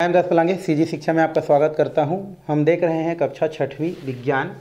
मैं दस पलांगे सीजी शिक्षा में आपका स्वागत करता हूँ। हम देख रहे हैं कक्षा छठवीं विज्ञान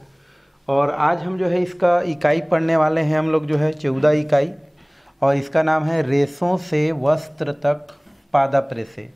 और आज हम जो है इसका इकाई पढ़ने वाले हैं हम लोग जो है चौदह इकाई और इसका नाम है रेसों से वस्त्र तक पादा प्रेसे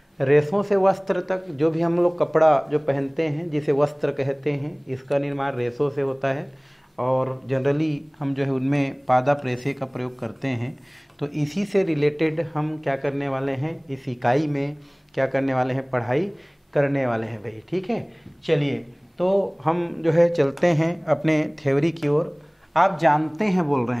रेसों से वस्त्र तक जो भी हम लोग कपड़ा जो पहनते हैं, जिसे वस्त्र कहते हैं, इसका निर्माण रेसों से होता है और जनरली हम जो है उनमें पादा प्रेसे का प्रयोग करते हैं। तो इसी से रिलेटेड हम क्या करने वाले हैं, इस इकाई में क्या करने वाले हैं? पढ़ाई करने वाले हैं भाई, ठीक है? चलिए तो हम जो है चलते हैं अपने थ्योरी की ओर। आप जानते हैं बोल रहे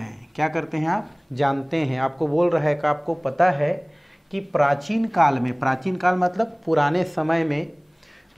हैं। क्या करते हैं आप? जानते हैं। आपको बोल रहा है कि आपको पता है कि प्राचीन काल में, प्राचीन काल मतलब पुराने समय में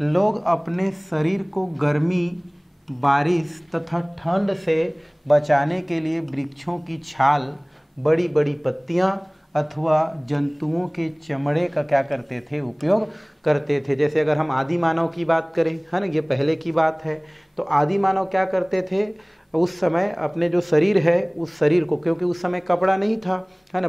लोग अपने शरीर को गर्मी, बारिश तथा ठंड से बचाने के लिए वृक्षों की छाल बड़ी बड़ी पत्तियाँ अथवा जंतुओं के चमड़े का क्या करते थे, उपयोग करते थे? जैसे अगर हम आदि मानव की बात करें, है ना, ये पहले की बात है तो आदि मानव क्या करते थे? उस समय अपने जो शरीर है, उस शरीर को, क्योंकि उस समय कपड़ा नहीं था, है ना,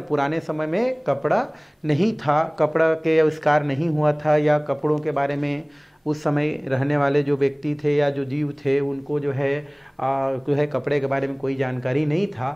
पुराने समय में कपड़ा नहीं था, कपड़ा के आविष्कार नहीं हुआ था, या कपड़ों के बारे में उस समय रहने वाले जो व्यक्ति थे या जो जीव थे, उनको जो है जो है कपड़े के बारे में कोई जानकारी नहीं था।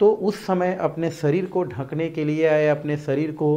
तो उस समय अपने शरीर को ढकने के लिए या अपने शरीर को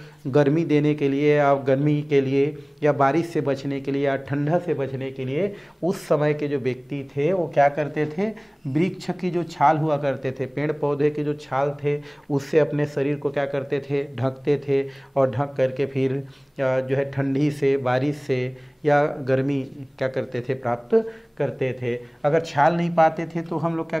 गर्मी देने के लिए या गर्मी के लिए या बारिश से बचने के लिए या ठंडा से बचने के लिए, उस समय के जो व्यक्ति थे, वो क्या करते थे? वृक्ष की जो छाल हुआ करते थे पेड़ पौधे के जो छाल थे, उससे अपने शरीर को क्या करते थे? ढकते थे और ढक करके फिर जो है ठंडी से, बारिश से या गर्मी क्या करते थे प्राप्त? करते थे। अगर छाल नहीं पाते थे तो हम लोग क्या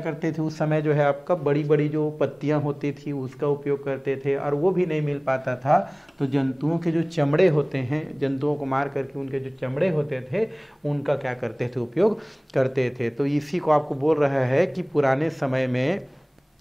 करते थे, उस समय जो है आपका बड़ी बड़ी जो पत्तियाँ होती थी, उसका उपयोग करते थे और वो भी नहीं मिल पाता था। तो जंतुओं के जो चमड़े होते हैं, जंतुओं को मार करके उनके जो चमड़े होते थे, उनका क्या करते थे, उपयोग करते थे। तो इसी को आपको बोल रहा है कि पुराने समय में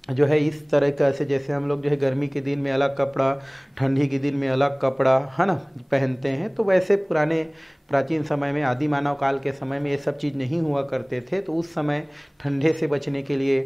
जो है इस तरह का ऐसे जैसे हम लोग जो है गर्मी के दिन में अलग कपड़ा, ठंडी के दिन में अलग कपड़ा, है ना, पहनते हैं तो वैसे पुराने प्राचीन समय में, आदि मानव काल के समय में ये सब चीज़ नहीं हुआ करते थे तो उस समय ठंडे से बचने के लिए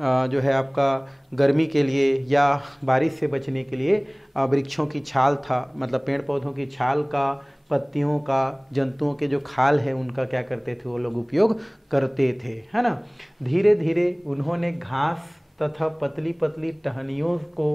जो है आपका गर्मी के लिए या बारिश से बचने के लिए वृक्षों की छाल था मतलब पेड़ पौधों की छाल का, पत्तियों का, जंतुओं के जो खाल है, उनका क्या करते थे, वो लोग उपयोग करते थे, है ना। धीरे धीरे उन्होंने घास तथा पतली पतली टहनियों को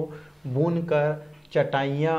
बुन कर चटाइयाँ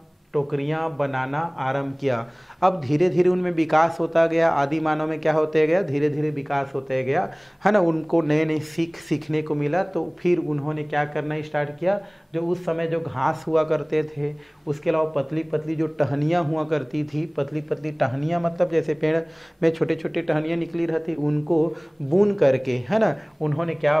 टोकरियाँ बनाना आरंभ किया। अब धीरे धीरे उनमें विकास होता गया, आदि मानव में क्या होते गया? धीरे धीरे विकास होते गया। है ना? उनको नए नए सीख, सीखने को मिला तो फिर उन्होंने क्या करना स्टार्ट किया? जो उस समय जो घास हुआ करते थे, उसके अलावा पतली पतली जो टहनियाँ हुआ करती थी पतली पतली टहनियाँ मतलब जैसे पेड़ में छोटे छोटे टहनियाँ निकली रहती, उनको बुन करके, है ना? उन्होंने क्या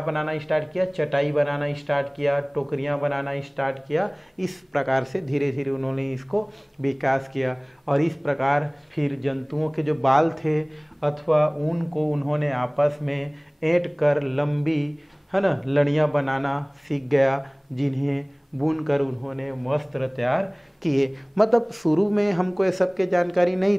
बनाना स्टार्ट किया? चटाई बनाना स्टार्ट किया, टोकरियाँ बनाना स्टार्ट किया। इस प्रकार से धीरे धीरे उन्होंने इसको विकास किया। और इस प्रकार फिर जंतुओं के जो बाल थे अथवा ऊन को उन्होंने आपस में ऐंठ कर लंबी, है ना, लड़ियाँ बनाना सीख गया, जिन्हें बुन कर उन्होंने वस्त्र तैयार किए। मतलब शुरू में हमको ये सब के जानकारी नहीं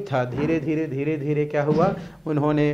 था। धीरे धीरे धीरे धीरे क्या हुआ? उन्होंने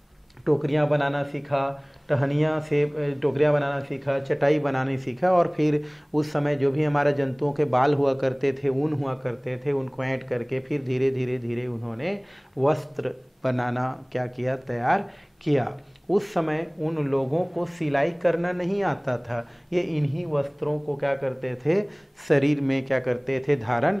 टोकरियाँ बनाना सीखा टहनियाँ से टोकरियाँ बनाना सीखा, चटाई बनानी सीखा और फिर उस समय जो भी हमारा जंतुओं के बाल हुआ करते थे, ऊन हुआ करते थे, उनको ऐड करके फिर धीरे धीरे धीरे उन्होंने वस्त्र बनाना क्या किया, तैयार किया। उस समय उन लोगों को सिलाई करना नहीं आता था। ये इन्हीं वस्त्रों को क्या करते थे? शरीर में क्या करते थे? धारण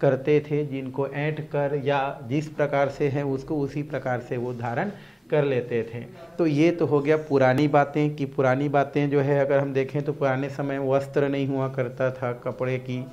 करते थे, जिनको ऐंठ कर या जिस प्रकार से है, उसको उसी प्रकार से वो धारण कर लेते थे। तो ये तो हो गया पुरानी बातें कि पुरानी बातें जो है अगर हम देखें तो पुराने समय वस्त्र नहीं हुआ करता था कपड़े की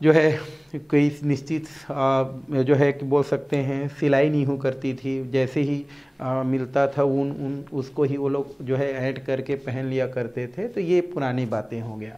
जो है कोई निश्चित जो है कि बोल सकते हैं सिलाई नहीं हो करती थी। जैसे ही आ, मिलता था ऊन उन उसको ही वो लोग जो है ऐड करके पहन लिया करते थे। तो ये पुरानी बातें हो गया।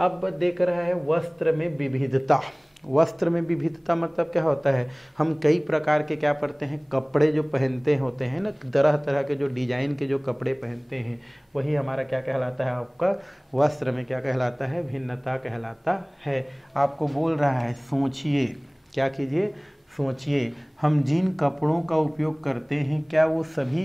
अब देख रहा है वस्त्र में विविधता। वस्त्र में विविधता मतलब क्या होता है? हम कई प्रकार के क्या पढ़ते हैं? कपड़े जो पहनते होते हैं ना, तरह तरह के जो डिज़ाइन के जो कपड़े पहनते हैं, वही हमारा क्या कहलाता है आपका? वस्त्र में क्या कहलाता है? भिन्नता कहलाता है। आपको बोल रहा है, सोचिए। क्या कीजिए? सोचिए। हम जिन कपड़ों का उपयोग करते हैं, क्या वो सभी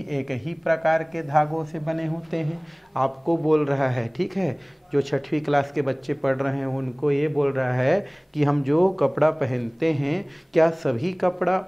एक ही प्रकार के धागों से बने होते हैं? आपको बोल रहा है, ठीक है? जो छठवीं क्लास के बच्चे पढ़ रहे हैं, उनको ये बोल रहा है कि हम जो कपड़ा पहनते हैं, क्या सभी कपड़ा,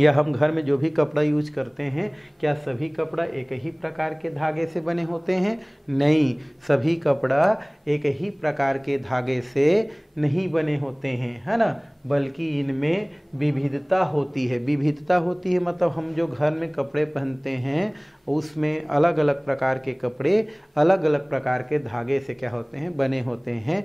या हम घर में जो भी कपड़ा यूज़ करते हैं, क्या सभी कपड़ा एक ही प्रकार के धागे से बने होते हैं? नहीं, सभी कपड़ा एक ही प्रकार के धागे से नहीं बने होते हैं, है ना? बल्कि इनमें विविधता होती है। विविधता होती है मतलब हम जो घर में कपड़े पहनते हैं उसमें अलग अलग प्रकार के कपड़े अलग अलग प्रकार के धागे से क्या होते हैं, बने होते हैं,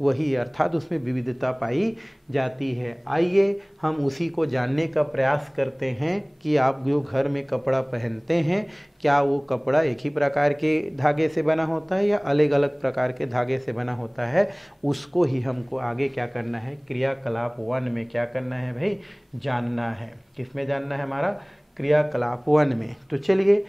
वही अर्थात उसमें विविधता पाई जाती है। आइए हम उसी को जानने का प्रयास करते हैं कि आप जो घर में कपड़ा पहनते हैं, क्या वो कपड़ा एक ही प्रकार के धागे से बना होता है या अलग अलग प्रकार के धागे से बना होता है? उसको ही हमको आगे क्या करना है? क्रियाकलाप वन में क्या करना है भाई? जानना है। किसमें जानना है हमारा? क्रियाकलाप वन में। तो चलिए,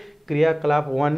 क्रियाकलाप वन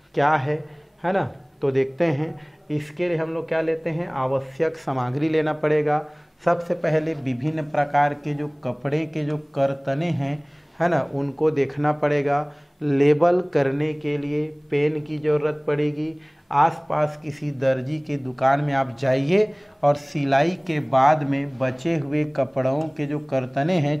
क्या है है ना? तो देखते हैं। इसके लिए हम लोग क्या लेते हैं? आवश्यक सामग्री लेना पड़ेगा। सबसे पहले विभिन्न प्रकार के जो कपड़े के जो करतने हैं, है ना, उनको देखना पड़ेगा। लेबल करने के लिए पेन की ज़रूरत पड़ेगी। आसपास किसी दर्जी के दुकान में आप जाइए और सिलाई के बाद में बचे हुए कपड़ों के जो करतने हैं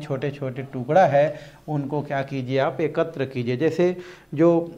छोटे छोटे टुकड़ा है, उनको क्या कीजिए आप, एकत्र कीजिए। जैसे जो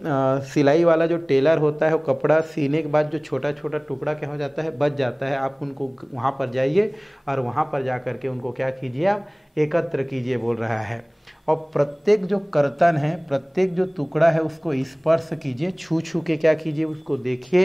सिलाई वाला जो टेलर होता है, वो कपड़ा सीने के बाद जो छोटा छोटा टुकड़ा क्या हो जाता है, बच जाता है। आप उनको वहाँ पर जाइए और वहाँ पर जा कर के उनको क्या कीजिए आप, एकत्र कीजिए बोल रहा है। और प्रत्येक जो कर्तन है, प्रत्येक जो टुकड़ा है, उसको स्पर्श कीजिए, छू छू के क्या कीजिए, उसको देखिए,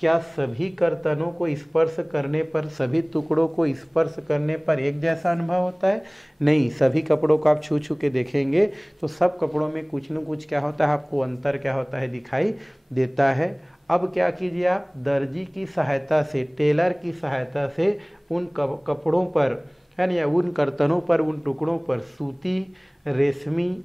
क्या सभी कर्तनों को स्पर्श करने पर, सभी टुकड़ों को स्पर्श करने पर एक जैसा अनुभव होता है? नहीं, सभी कपड़ों को आप छू छू के देखेंगे तो सब कपड़ों में कुछ न कुछ क्या होता है, आपको अंतर क्या होता है दिखाई देता है। अब क्या कीजिए आप, दर्जी की सहायता से, टेलर की सहायता से उन कपड़ों पर है ना उन कर्तनों पर, उन टुकड़ों पर सूती रेशमी,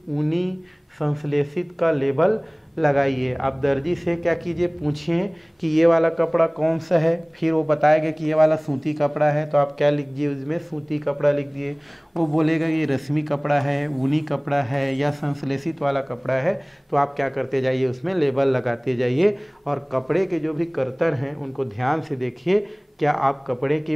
ऊनी, संश्लेषित का लेबल लगाइए। आप दर्जी से क्या कीजिए, पूछिए कि ये वाला कपड़ा कौन सा है। फिर वो बताएगा कि ये वाला सूती कपड़ा है तो आप क्या लिख दिए उसमें? सूती कपड़ा लिख दिए। वो बोलेगा, ये रश्मि कपड़ा है, ऊनी कपड़ा है या संश्लेषित वाला कपड़ा है। तो आप क्या करते जाइए, उसमें लेबल लगाते जाइए और कपड़े के जो भी कर्तर हैं, उनको ध्यान से देखिए, क्या आप कपड़े की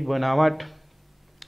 बनावट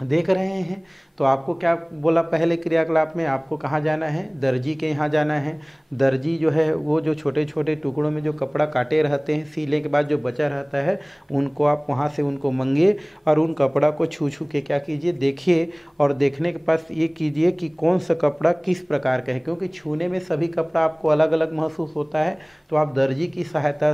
देख रहे हैं तो आपको क्या बोला पहले क्रियाकलाप में, आपको कहाँ जाना है? दर्जी के यहाँ जाना है। दर्जी जो है, वो जो छोटे छोटे टुकड़ों में जो कपड़ा काटे रहते हैं सीले के बाद जो बचा रहता है, उनको आप वहाँ से उनको मंगिए और उन कपड़ा को छू छू के क्या कीजिए, देखिए और देखने के पास ये कीजिए कि कौन सा कपड़ा किस प्रकार का है, क्योंकि छूने में सभी कपड़ा आपको अलग अलग महसूस होता है। तो आप दर्जी की सहायता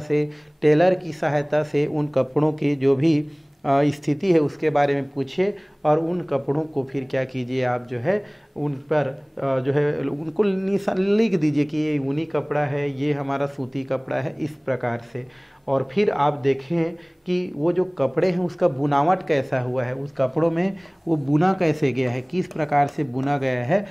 से, टेलर की सहायता से उन कपड़ों की जो भी स्थिति है, उसके बारे में पूछिए और उन कपड़ों को फिर क्या कीजिए, आप जो है, उन पर जो है, उनको लिख दीजिए कि ये ऊनी कपड़ा है, ये हमारा सूती कपड़ा है, इस प्रकार से। और फिर आप देखें कि वो जो कपड़े हैं, उसका बुनावट कैसा हुआ है, उस कपड़ों में वो बुना कैसे गया है, किस प्रकार से बुना गया है,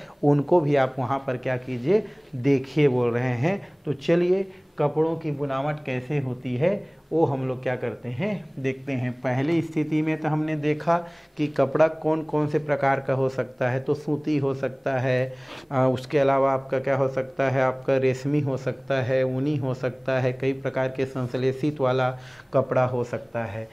उनको भी आप वहाँ पर क्या कीजिए, देखिए बोल रहे हैं। तो चलिए, कपड़ों की बुनावट कैसे होती है वो हम लोग क्या करते हैं देखते हैं। पहली स्थिति में तो हमने देखा कि कपड़ा कौन कौन से प्रकार का हो सकता है तो सूती हो सकता है आ, उसके अलावा आपका क्या हो सकता है आपका रेशमी हो सकता है ऊनी हो सकता है कई प्रकार के संश्लेषित वाला कपड़ा हो सकता है।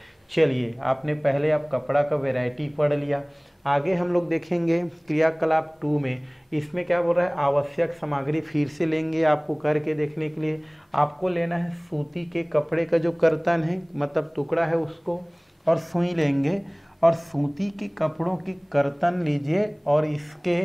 चलिए आपने पहले आप कपड़ा का वेराइटी पढ़ लिया। आगे हम लोग देखेंगे क्रियाकलाप टू में। इसमें क्या बोल रहा है? आवश्यक सामग्री फिर से लेंगे आपको करके देखने के लिए। आपको लेना है सूती के कपड़े का जो कर्तन है मतलब टुकड़ा है उसको, और सुई लेंगे। और सूती के कपड़ों की कर्तन लीजिए, और इसके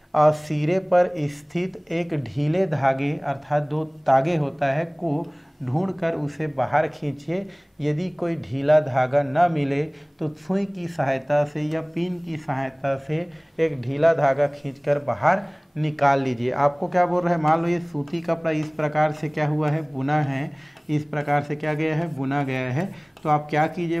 सिरे पर स्थित एक ढीले धागे, अर्थात दो तागे होता है को ढूंढकर उसे बाहर खींचिए। यदि कोई ढीला धागा न मिले तो सुई की सहायता से या पिन की सहायता से एक ढीला धागा खींचकर बाहर निकाल लीजिए। आपको क्या बोल रहा है? मान लो ये सूती कपड़ा इस प्रकार से क्या हुआ है? बुना है। इस प्रकार से क्या गया है? बुना गया है। तो आप क्या कीजिए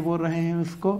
बोल रहे हैं उसको?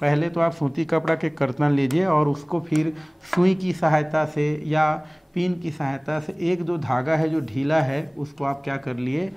पहले तो आप सूती कपड़ा के कर्तन लीजिए और उसको फिर सुई की सहायता से या पिन की सहायता से एक दो धागा है जो ढीला है, उसको आप क्या कर लिए?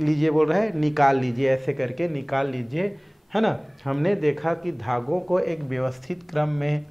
लीजिए बोल रहे हैं, निकाल लीजिए, ऐसे करके निकाल लीजिए, है ना? हमने देखा कि धागों को एक व्यवस्थित क्रम में,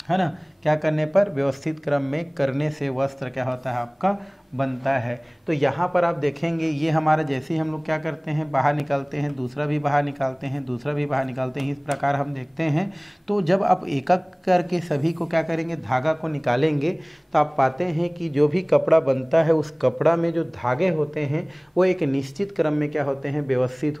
है ना? क्या करने पर? व्यवस्थित क्रम में करने से वस्त्र क्या होता है आपका? बनता है। तो यहाँ पर आप देखेंगे, ये हमारा जैसे ही हम लोग क्या करते हैं, बाहर निकालते हैं, दूसरा भी बाहर निकालते हैं, दूसरा भी बाहर निकालते हैं, इस प्रकार हम देखते हैं। तो जब आप एक एक करके सभी को क्या करेंगे, धागा को निकालेंगे तो आप पाते हैं कि जो भी कपड़ा बनता है, उस कपड़ा में जो धागे होते हैं, वो एक निश्चित क्रम में क्या होते हैं, व्यवस्थित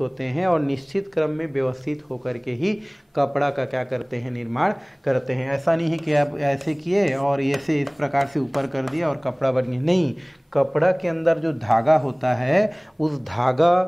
होते हैं और निश्चित क्रम में व्यवस्थित होकर के ही कपड़ा का क्या करते हैं, निर्माण करते हैं। ऐसा नहीं है कि आप ऐसे किए और ऐसे इस प्रकार से ऊपर कर दिया और कपड़ा बन गया। नहीं कपड़ा के अंदर जो धागा होता है, उस धागा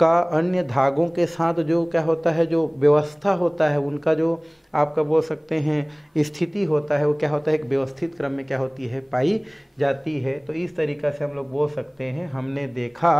का अन्य धागों के साथ जो क्या होता है, जो व्यवस्था होता है, उनका जो आपका बोल सकते हैं, स्थिति होता है, वो क्या होता है, एक व्यवस्थित क्रम में क्या होती है, पाई जाती है। तो इस तरीक़ा से हम लोग बोल सकते हैं, हमने देखा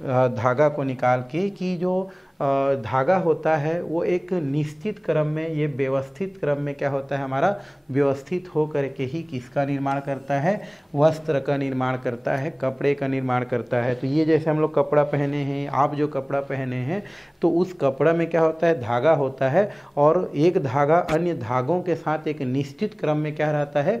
धागा को निकाल के कि जो धागा होता है, वो एक निश्चित क्रम में, ये व्यवस्थित क्रम में क्या होता है, हमारा व्यवस्थित हो करके ही किसका निर्माण करता है? वस्त्र का निर्माण करता है, कपड़े का निर्माण करता है। तो ये जैसे हम लोग कपड़ा पहने हैं, आप जो कपड़ा पहने हैं तो उस कपड़ा में क्या होता है, धागा होता है और एक धागा अन्य धागों के साथ एक निश्चित क्रम में क्या रहता है,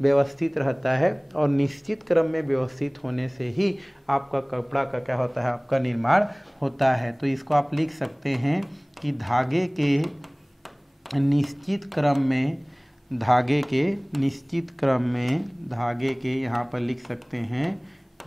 व्यवस्थित रहता है और निश्चित क्रम में व्यवस्थित होने से ही आपका कपड़ा का क्या होता है, आपका निर्माण होता है। तो इसको आप लिख सकते हैं कि धागे के निश्चित क्रम में, धागे के निश्चित क्रम में, धागे के यहाँ पर लिख सकते हैं,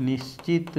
निश्चित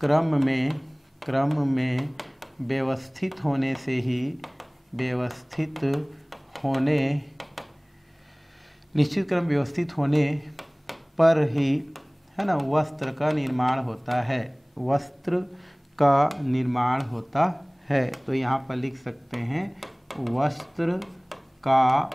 क्रम में क्रम में व्यवस्थित होने से ही, व्यवस्थित होने, निश्चित क्रम व्यवस्थित होने पर ही है ना, वस्त्र का निर्माण होता है। वस्त्र का निर्माण होता है। तो यहाँ पर लिख सकते हैं, वस्त्र का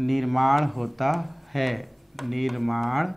निर्माण होता है। निर्माण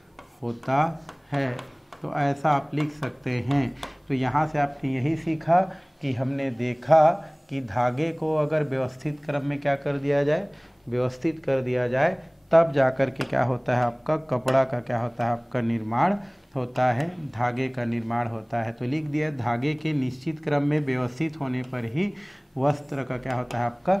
होता है। तो ऐसा आप लिख सकते हैं। तो यहाँ से आपने यही सीखा कि हमने देखा कि धागे को अगर व्यवस्थित क्रम में क्या कर दिया जाए, व्यवस्थित कर दिया जाए तब जाकर के क्या होता है आपका, कपड़ा का क्या होता है आपका निर्माण होता है, धागे का निर्माण होता है। तो लिख दिया, धागे के निश्चित क्रम में व्यवस्थित होने पर ही वस्त्र का क्या होता है आपका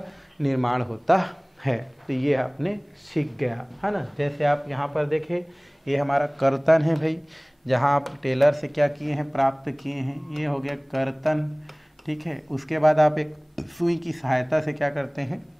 निर्माण होता है। तो ये आपने सीख गया, है ना? जैसे आप यहाँ पर देखें, ये हमारा कर्तन है भाई, जहाँ आप टेलर से क्या किए हैं, प्राप्त किए हैं, ये हो गया कर्तन, ठीक है? उसके बाद आप एक सुई की सहायता से क्या करते हैं?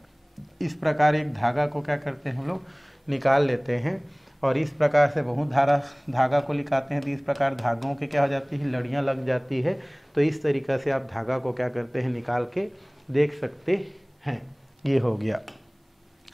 इस प्रकार एक धागा को क्या करते हैं हम लोग? निकाल लेते हैं और इस प्रकार से बहुत धारा, धागा को लिखाते हैं तो इस प्रकार धागों के क्या हो जाती है? लड़ियाँ लग जाती है। तो इस तरीक़ा से आप धागा को क्या करते हैं? निकाल के देख सकते हैं। ये हो गया।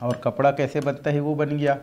और कपड़ा कैसे बनता है वो बन गया।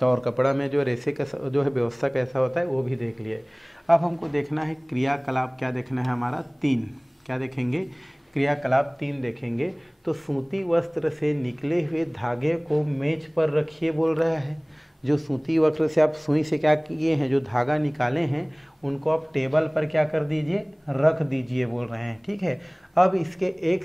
तो और कपड़ा में जो रेसे का जो है व्यवस्था कैसा होता है वो भी देख लिए। अब हमको देखना है क्रियाकलाप क्या देखना है हमारा? तीन। क्या देखेंगे? क्रियाकलाप तीन देखेंगे। तो सूती वस्त्र से निकले हुए धागे को मेज पर रखिए बोल रहा है। जो सूती वस्त्र से आप सुई से क्या किए हैं, जो धागा निकाले हैं, उनको आप टेबल पर क्या कर दीजिए, रख दीजिए बोल रहे हैं, ठीक है? अब इसके एक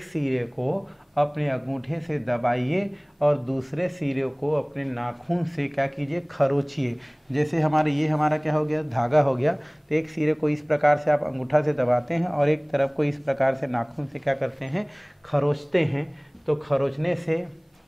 सिरे को अपने अंगूठे से दबाइए और दूसरे सिरे को अपने नाखून से, क्या कीजिए, खरोचिए। जैसे हमारे, ये हमारा क्या हो गया, धागा हो गया तो एक सिरे को इस प्रकार से आप अंगूठा से दबाते हैं और एक तरफ़ को इस प्रकार से नाखून से क्या करते हैं, खरोचते हैं। तो खरोचने से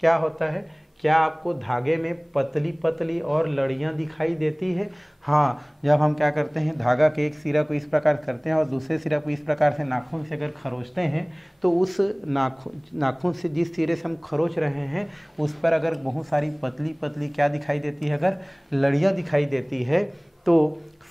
क्या होता है क्या आपको धागे में पतली पतली और लड़ियाँ दिखाई देती है? हाँ जब हम क्या करते हैं, धागा के एक सिरा को इस प्रकार करते हैं और दूसरे सिरा को इस प्रकार से नाखून से अगर खरोचते हैं तो उस नाखून नाखून से जिस सिरे से हम खरोच रहे हैं, उस पर अगर बहुत सारी पतली पतली क्या दिखाई देती है? अगर लड़ियाँ दिखाई देती है तो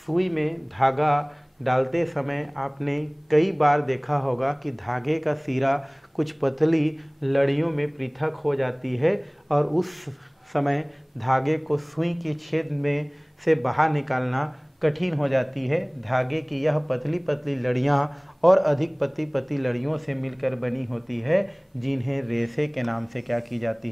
सुई में धागा डालते समय आपने कई बार देखा होगा कि धागे का सिरा कुछ पतली लड़ियों में पृथक हो जाती है और उस समय धागे को सुई के छेद में से बाहर निकालना कठिन हो जाती है। धागे की यह पतली पतली लड़ियाँ और अधिक पतली पतली लड़ियों से मिलकर बनी होती है, जिन्हें रेसे के नाम से क्या की जाती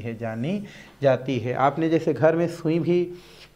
है, जानी जाती है। आपने जैसे घर में सुई भी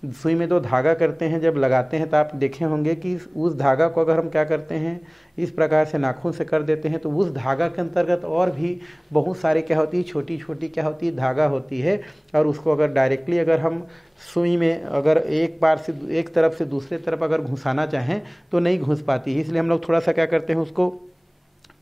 सुई में तो धागा करते हैं, जब लगाते हैं तो आप देखे होंगे कि उस धागा को अगर हम क्या करते हैं, इस प्रकार से नाखून से कर देते हैं तो उस धागा के अंतर्गत और भी बहुत सारे क्या होती है छोटी छोटी क्या होती है, धागा होती है। और उसको अगर डायरेक्टली अगर हम सुई में अगर एक बार से एक तरफ़ से दूसरे तरफ़ अगर घुसाना चाहें तो नहीं घुस पाती इसलिए हम लोग थोड़ा सा क्या करते हैं, उसको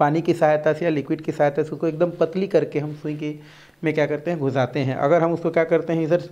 पानी की सहायता से या लिक्विड की सहायता से उसको एकदम पतली करके हम सुई की में क्या करते हैं? घुसाते हैं। अगर हम उसको क्या करते हैं? इधर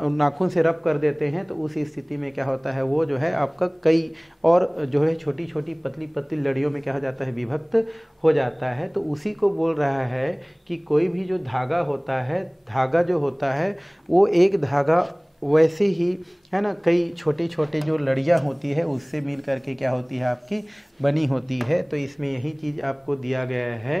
नाखून से रब कर देते हैं तो उस स्थिति में क्या होता है? वो जो है आपका कई और जो है छोटी छोटी पतली पतली लड़ियों में क्या हो जाता है? विभक्त हो जाता है। तो उसी को बोल रहा है कि कोई भी जो धागा होता है, धागा जो होता है, वो एक धागा वैसे ही, है ना, कई छोटे छोटे जो लड़ियाँ होती है, उससे मिल करके क्या होती है? आपकी बनी होती है। तो इसमें यही चीज़ आपको दिया गया है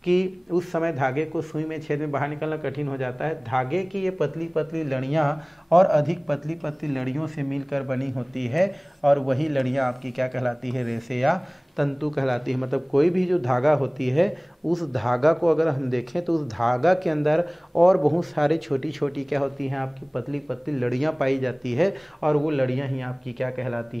कि उस समय धागे को सुई में छेद में बाहर निकलना कठिन हो जाता है। धागे की ये पतली पतली लड़ियाँ और अधिक पतली पतली लड़ियों से मिलकर बनी होती है और वही लड़ियाँ आपकी क्या कहलाती है? रेसे या तंतु कहलाती है। मतलब कोई भी जो धागा होती है, उस धागा को अगर हम देखें तो उस धागा के अंदर और बहुत सारे छोटी छोटी क्या होती हैं, आपकी पतली पतली लड़ियाँ पाई जाती है और वो लड़ियाँ ही आपकी क्या कहलाती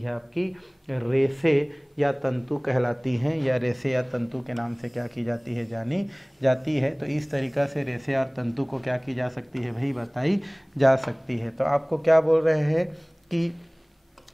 है? आपकी रेसे या तंतु कहलाती हैं या रेसे या तंतु के नाम से क्या की जाती है जानी? जाती है तो इस तरीक़ा से रेसे और तंतु को क्या की जा सकती है, वही बताई जा सकती है। तो आपको क्या बोल रहे हैं कि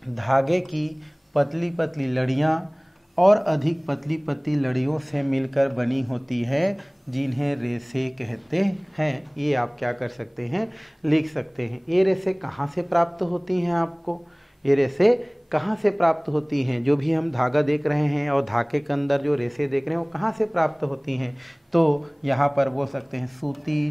धागे की पतली पतली लड़ियाँ और अधिक पतली पतली लड़ियों से मिलकर बनी होती है, जिन्हें रेसे कहते हैं। ये आप क्या कर सकते हैं, लिख सकते हैं। ये रेसे कहाँ से प्राप्त होती हैं आपको? ये रेसे कहाँ से प्राप्त होती हैं? जो भी हम धागा देख रहे हैं और धागे के अंदर जो रेसे देख रहे हैं, वो कहाँ से प्राप्त होती हैं? तो यहाँ पर बोल सकते हैं, सूती,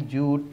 जूट,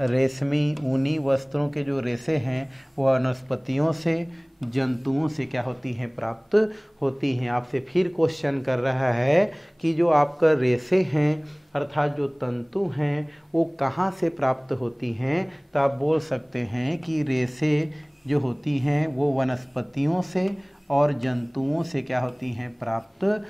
रेशमी, ऊनी वस्त्रों के जो रेसे हैं, वो वनस्पतियों से, जंतुओं से क्या होती हैं? प्राप्त होती हैं। आपसे फिर क्वेश्चन कर रहा है कि जो आपका रेसे हैं, अर्थात जो तंतु हैं, वो कहाँ से प्राप्त होती हैं? तो आप बोल सकते हैं कि रेसे जो होती हैं वो वनस्पतियों से और जंतुओं से क्या होती हैं, प्राप्त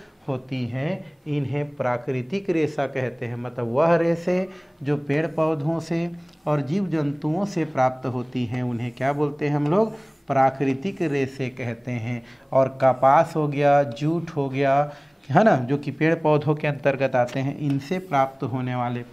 होती हैं। इन्हें प्राकृतिक रेशा कहते हैं मतलब वह रेसे जो पेड़ पौधों से और जीव जंतुओं से प्राप्त होती हैं, उन्हें क्या बोलते हैं हम लोग? प्राकृतिक रेसे कहते हैं। और कपास हो गया, जूट हो गया, है ना, जो कि पेड़ पौधों के अंतर्गत आते हैं, इनसे प्राप्त होने वाले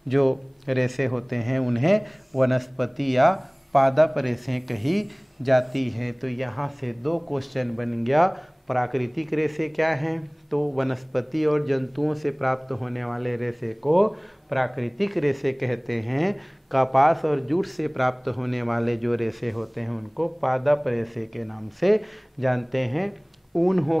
जो रेसे होते हैं, उन्हें वनस्पति या पादप रेसे कही जाती हैं। तो यहाँ से दो क्वेश्चन बन गया। प्राकृतिक रेसे क्या हैं? तो वनस्पति और जंतुओं से प्राप्त होने वाले रेसे को प्राकृतिक रेसे कहते हैं। कपास और जूट से प्राप्त होने वाले जो रेसे होते हैं, उनको पादप रेसे के नाम से जानते हैं। ऊन हो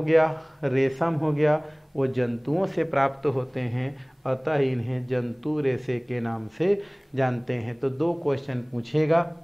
गया, रेशम हो गया, वो जंतुओं से प्राप्त होते हैं। अतः इन्हें जंतु रेसे के नाम से जानते हैं। तो दो क्वेश्चन पूछेगा।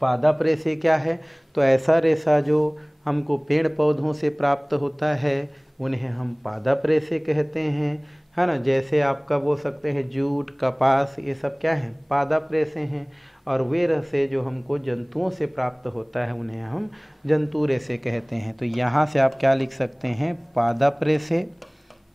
पादप रेसे क्या है? तो ऐसा रेशा जो हमको पेड़ पौधों से प्राप्त होता है, उन्हें हम पादप रेसे कहते हैं। है ना? जैसे आपका बोल सकते हैं जूट, कपास, ये सब क्या है? पादप रेसे हैं। और वे रसे जो हमको जंतुओं से प्राप्त होता है, उन्हें हम जंतु रेसे कहते हैं। तो यहाँ से आप क्या लिख सकते हैं? पादप रेसे।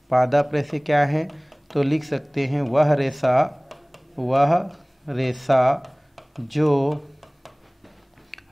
पादप रेसे क्या है? तो लिख सकते हैं वह रेशा वह रेशा जो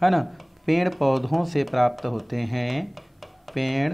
है ना? पेड़ पौधों से प्राप्त होते हैं। पेड़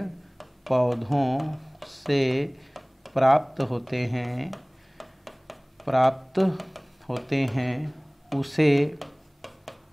पौधों से प्राप्त होते हैं। प्राप्त होते हैं। उसे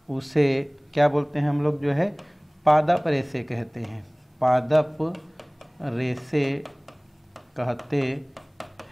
उसे क्या बोलते हैं हम लोग जो है? पादप रेसे कहते हैं। पादप रेसे कहते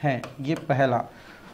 हैं। ये पहला।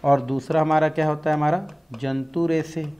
और दूसरा हमारा क्या होता है हमारा? जंतु रेसे।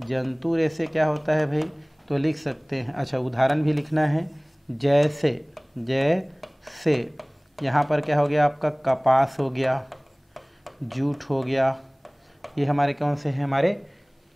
जंतु रेसे क्या होता है भाई? तो लिख सकते हैं। अच्छा उदाहरण भी लिखना है। जैसे जैसे, यहाँ पर क्या हो गया आपका? कपास हो गया, जूट हो गया। ये हमारे कौन से हैं? हमारे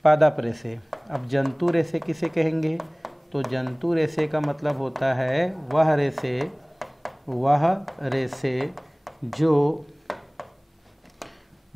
पादप रेसे अब जंतु रेसे किसे कहेंगे? तो जंतु रेसे का मतलब होता है वह रेसे वह रेसे जो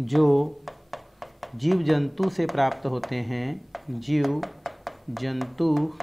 जो जीव जंतु से प्राप्त होते हैं। जीव जंतु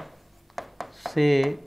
से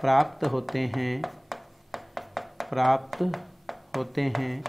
प्राप्त होते हैं, प्राप्त होते हैं,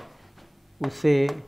उसे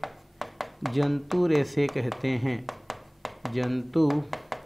जंतु रेसे कहते हैं। जंतु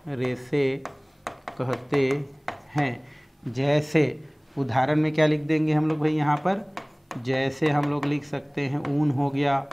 रेसे कहते हैं। जैसे, उदाहरण में क्या लिख देंगे हम लोग भाई यहाँ पर? जैसे हम लोग लिख सकते हैं, ऊन हो गया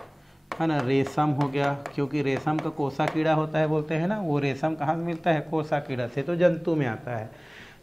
है ना, रेशम हो गया, क्योंकि रेशम का कोसा कीड़ा होता है बोलते हैं ना, वो रेशम कहाँ से मिलता है? कोसा कीड़ा से तो जंतु में आता है।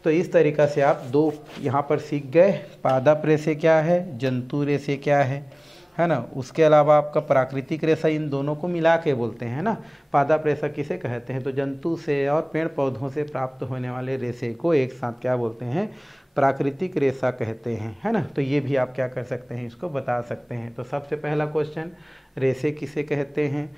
तो इस तरीक़ा से आप दो यहाँ पर सीख गए, पादप रेसे क्या है, जंतु रेसे क्या है है ना? उसके अलावा आपका प्राकृतिक रेशा, इन दोनों को मिला के बोलते हैं ना, पादप रेशा किसे कहते हैं? तो जंतु से और पेड़ पौधों से प्राप्त होने वाले रेशे को एक साथ क्या बोलते हैं? प्राकृतिक रेशा कहते हैं, है ना? तो ये भी आप क्या कर सकते हैं, इसको बता सकते हैं। तो सबसे पहला क्वेश्चन रेशे किसे कहते हैं?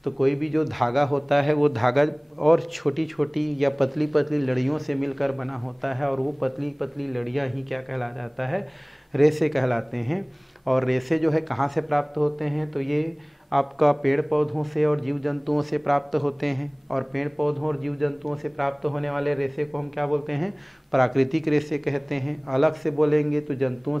तो कोई भी जो धागा होता है, वो धागा और छोटी छोटी या पतली पतली लड़ियों से मिलकर बना होता है और वो पतली पतली लड़ियाँ ही क्या कहला जाता है? रेसे कहलाते हैं। और रेसे जो है कहाँ से प्राप्त होते हैं? तो ये आपका पेड़ पौधों से और जीव जंतुओं से प्राप्त होते हैं और पेड़ पौधों और जीव जंतुओं से प्राप्त होने वाले रेशे को हम क्या बोलते हैं? प्राकृतिक रेशे कहते हैं। अलग से बोलेंगे तो जंतुओं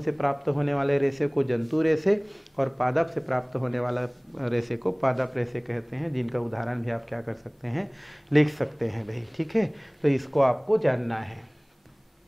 से प्राप्त होने वाले रेशे को जंतु रेशे और पादप से प्राप्त होने वाला रेशे को पादप रेशे कहते हैं। जिनका उदाहरण भी आप क्या कर सकते हैं? लिख सकते हैं भाई, ठीक है? तो इसको आपको जानना है।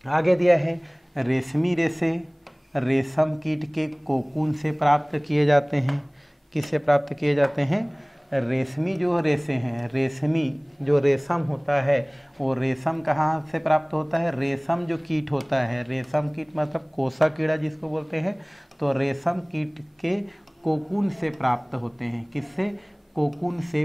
आगे दिया है, रेशमी रेशे, रेशम कीट के कोकून से प्राप्त किए जाते हैं। किससे प्राप्त किए जाते हैं? रेशमी जो रेशे हैं, रेशमी जो रेशम होता है, वो रेशम कहाँ से प्राप्त होता है? रेशम जो कीट होता है। रेशम कीट मतलब कोसा कीड़ा जिसको बोलते हैं। तो रेशम कीट के कोकून से प्राप्त होते हैं। किससे? कोकून से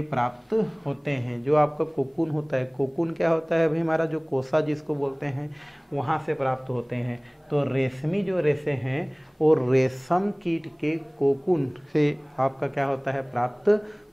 प्राप्त होते हैं। जो आपका कोकून होता है, कोकून क्या होता है भाई हमारा? जो कोसा जिसको बोलते हैं, वहाँ से प्राप्त होते हैं। तो रेशमी जो रेशे हैं, वो रेशम कीट के कोकून से आपका क्या होता है? प्राप्त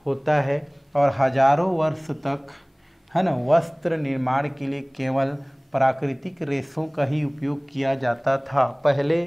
होता है। और हज़ारों वर्ष तक, है ना, वस्त्र निर्माण के लिए केवल प्राकृतिक रेशों का ही उपयोग किया जाता था। पहले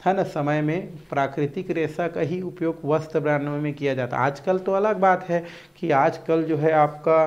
है ना समय में प्राकृतिक रेशा का ही उपयोग वस्त्र बनाने में किया जाता। है आजकल तो अलग बात है कि आजकल जो है आपका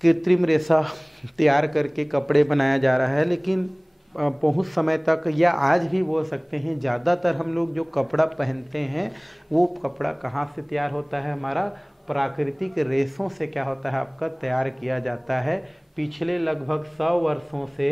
कृत्रिम रेशा तैयार करके कपड़े बनाया जा रहा है, लेकिन बहुत समय तक या आज भी बोल सकते हैं, ज़्यादातर हम लोग जो कपड़ा पहनते हैं, वो कपड़ा कहाँ से तैयार होता है? हमारा प्राकृतिक रेशों से क्या होता है? आपका तैयार किया जाता है। पिछले लगभग सौ वर्षों से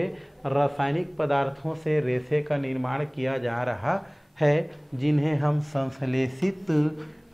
रासायनिक पदार्थों से रेशे का निर्माण किया जा रहा है, जिन्हें हम संश्लेषित,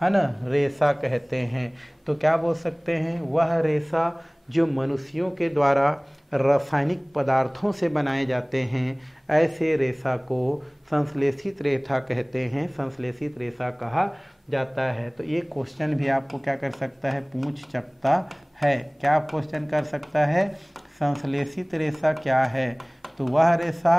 है ना, रेशा कहते हैं। तो क्या बोल सकते हैं? वह रेशा जो मनुष्यों के द्वारा रासायनिक पदार्थों से बनाए जाते हैं, ऐसे रेशा को संश्लेषित रेशा कहते हैं। संश्लेषित रेशा कहा जाता है। तो ये क्वेश्चन भी आपको क्या कर सकता है? पूछ सकता है। क्या क्वेश्चन कर सकता है? संश्लेषित रेशा क्या है? तो वह रेशा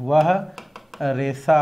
वह रेशा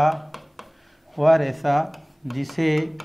वह रेशा जिसे,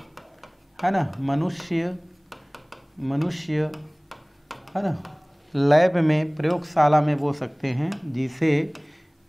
है ना, मनुष्य मनुष्य, है ना, लैब में प्रयोगशाला में बो सकते हैं, जिसे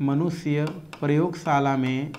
मनुष्य प्रयोगशाला में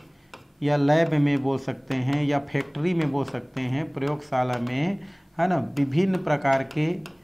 या लैब में बोल सकते हैं या फैक्ट्री में बोल सकते हैं, प्रयोगशाला में, है ना, विभिन्न प्रकार के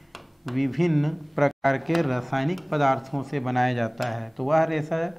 विभिन्न प्रकार के रासायनिक पदार्थों से बनाया जाता है। तो वह रेशा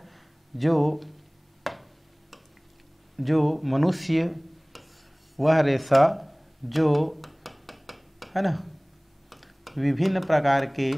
जो जो मनुष्य, वह रेशा जो, है ना, विभिन्न प्रकार के,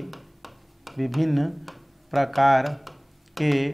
विभिन्न प्रकार के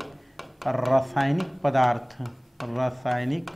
रासायनिक पदार्थ रासायनिक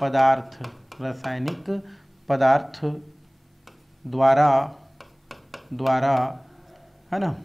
पदार्थ रासायनिक पदार्थ द्वारा द्वारा, है ना?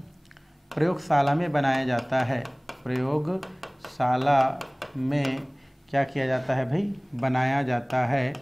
प्रयोगशाला में बनाया जाता है। प्रयोगशाला में क्या किया जाता है भाई? बनाया जाता है,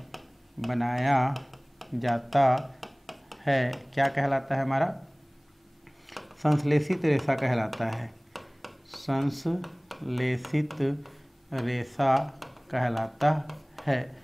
बनाया जाता है। क्या कहलाता है हमारा? संश्लेषित रेशा कहलाता है। संश्लेषित रेशा कहलाता है।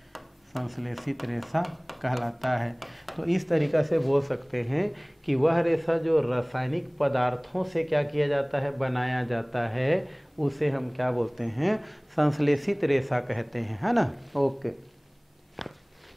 संश्लेषित रेशा कहलाता है। तो इस तरीक़ा से बोल सकते हैं कि वह रेशा जो रासायनिक पदार्थों से क्या किया जाता है, बनाया जाता है, उसे हम क्या बोलते हैं? संश्लेषित रेशा कहते हैं, है ना? ओके।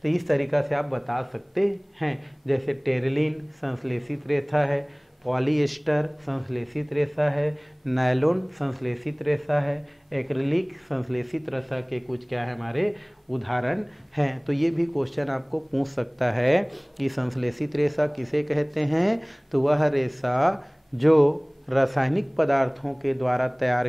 तो इस तरीक़ा से आप बता सकते हैं। जैसे टेरलिन संश्लेषित रेशा है, पॉलीएस्टर संश्लेषित रेशा है, नायलोन संश्लेषित रेशा है, एक्रिलिक संश्लेषित रेशा के कुछ क्या है हमारे? उदाहरण हैं। तो ये भी क्वेश्चन आपको पूछ सकता है कि संश्लेषित रेशा किसे कहते हैं? तो वह रेशा जो रासायनिक पदार्थों के द्वारा तैयार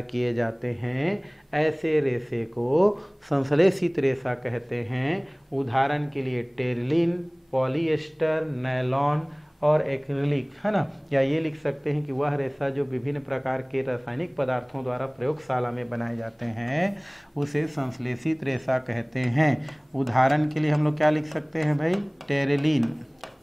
किए जाते हैं, ऐसे रेशे को संश्लेषित रेशा कहते हैं। उदाहरण के लिए टेरलिन, पॉलीएस्टर नैलॉन और एक्रिलिक है ना? या ये लिख सकते हैं कि वह रेशा जो विभिन्न प्रकार के रासायनिक पदार्थों द्वारा प्रयोगशाला में बनाए जाते हैं, उसे संश्लेषित रेशा कहते हैं। उदाहरण के लिए हम लोग क्या लिख सकते हैं भाई? टेरेलिन।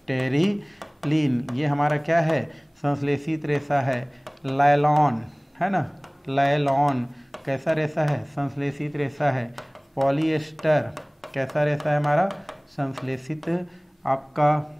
टेरिलीन, ये हमारा क्या है? संश्लेषित रेशा है। लाइलॉन है ना? लाइलॉन कैसा रेशा है? संश्लेषित रेशा है। पॉलीएस्टर, कैसा रेशा है हमारा? संश्लेषित, आपका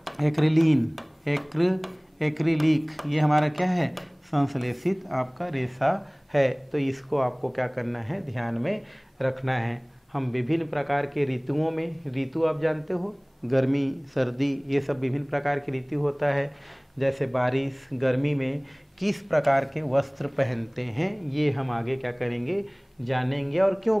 एक्रिलीन, एक्र, एक्रिलिक, ये हमारा क्या है? संश्लेषित आपका रेशा है। तो इसको आपको क्या करना है? ध्यान में रखना है। हम विभिन्न प्रकार के ऋतुओं में, ऋतु आप जानते हो? गर्मी, सर्दी, ये सब विभिन्न प्रकार की ऋतु होता है। जैसे बारिश, गर्मी में किस प्रकार के वस्त्र पहनते हैं, ये हम आगे क्या करेंगे? जानेंगे और क्यों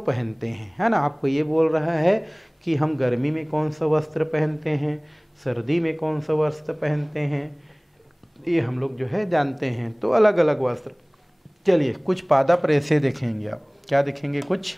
पहनते हैं? है ना? आपको ये बोल रहा है कि हम गर्मी में कौन सा वस्त्र पहनते हैं? सर्दी में कौन सा वस्त्र पहनते हैं, ये हम लोग जो है जानते हैं। तो अलग अलग वस्त्र। चलिए, कुछ पादप रेसे देखेंगे आप। क्या देखेंगे कुछ?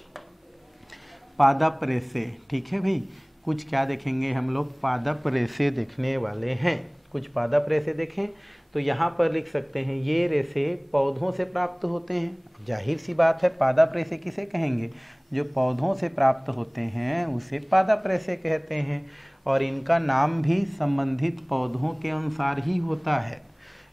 पादप रेसे ठीक है भाई? कुछ क्या देखेंगे हम लोग? पादप रेसे देखने वाले हैं। कुछ पादप रेसे देखें तो यहाँ पर लिख सकते हैं, ये रेसे पौधों से प्राप्त होते हैं। ज़ाहिर सी बात है पादप रेसे किसे कहेंगे? जो पौधों से प्राप्त होते हैं, उसे पादप रेसे कहते हैं। और इनका नाम भी संबंधित पौधों के अनुसार ही होता है।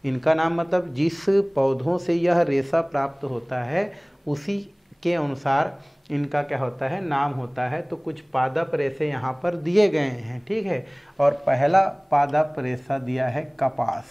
इनका नाम मतलब जिस पौधों से यह रेशा प्राप्त होता है, उसी के अनुसार इनका क्या होता है, नाम होता है। तो कुछ पादप रेशे यहाँ पर दिए गए हैं, ठीक है? और पहला पादप रेशा दिया है कपास।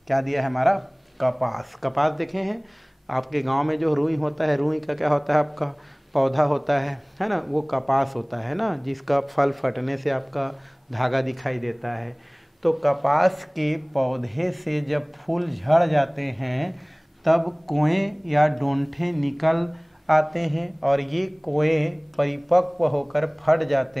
क्या दिया है हमारा? कपास। कपास देखे हैं? आपके गाँव में जो रुई होता है, रुई का क्या होता है आपका? पौधा होता है है ना? वो कपास होता है ना, जिसका फल फटने से आपका धागा दिखाई देता है। तो कपास के पौधे से जब फूल झड़ जाते हैं, तब कोएँ या डोंठे निकल आते हैं और ये कोएँ परिपक्व होकर फट जाते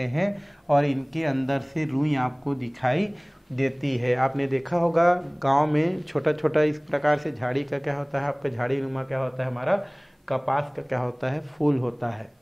हैं और इनके अंदर से रुई आपको दिखाई देती है। आपने देखा होगा, गाँव में छोटा छोटा इस प्रकार से झाड़ी का क्या होता है? आपका झाड़ी नुमा क्या होता है हमारा? कपास का क्या होता है? फूल होता है।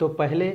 तो पहले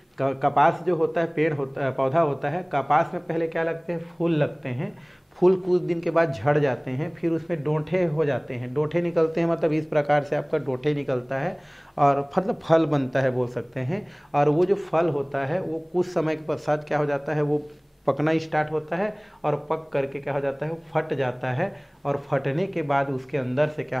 कपास जो होता है, पेड़ होता है, पौधा होता है, कपास में पहले क्या लगते हैं? फूल लगते हैं। फूल कुछ दिन के बाद झड़ जाते हैं, फिर उसमें डोंठे हो जाते हैं। डोंठे निकलते हैं मतलब इस प्रकार से आपका डोंठे निकलता है और मतलब फल बनता है, बोल सकते हैं। और वो जो फल होता है, वो कुछ समय के पश्चात क्या हो जाता है? वो पकना स्टार्ट होता है और पक करके क्या हो जाता है, फट जाता है और फटने के बाद उसके अंदर से क्या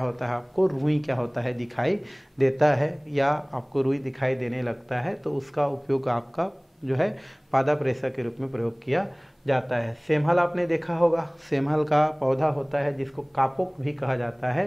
होता है, आपको रुई क्या होता है दिखाई देता है या आपको रुई दिखाई देने लगता है तो उसका उपयोग आपका जो है पादा प्रेशर के रूप में प्रयोग किया जाता है। सेमहल आपने देखा होगा, सेमहल का पौधा होता है जिसको कापुक भी कहा जाता है।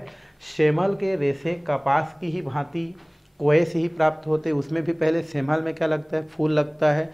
सेमल के रेसे कपास की ही भांति, कोए से ही प्राप्त होते, उसमें भी पहले सेमहल में क्या लगता है, फूल लगता है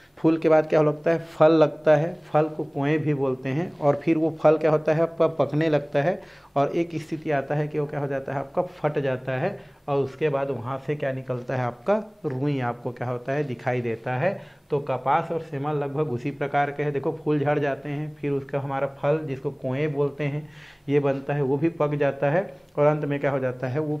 फूल के बाद क्या लगता है? फल लगता है। फल को कुएँ भी बोलते हैं और फिर वो फल क्या होता है? आपका पकने लगता है और एक स्थिति आता है कि वो क्या हो जाता है? आपका फट जाता है और उसके बाद वहाँ से क्या निकलता है? आपका रुई आपको क्या होता है? दिखाई देता है। तो कपास और सेमल लगभग उसी प्रकार के हैं। देखो, फूल झड़ जाते हैं, फिर उसका हमारा फल जिसको कुएँ बोलते हैं, ये बनता है, वो भी पक जाता है और अंत में क्या हो जाता है? वो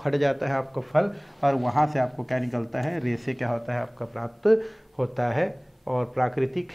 फट जाता है आपका फल और वहाँ से आपको क्या निकलता है? रेसे क्या होता है? आपका प्राप्त होता है। और प्राकृतिक,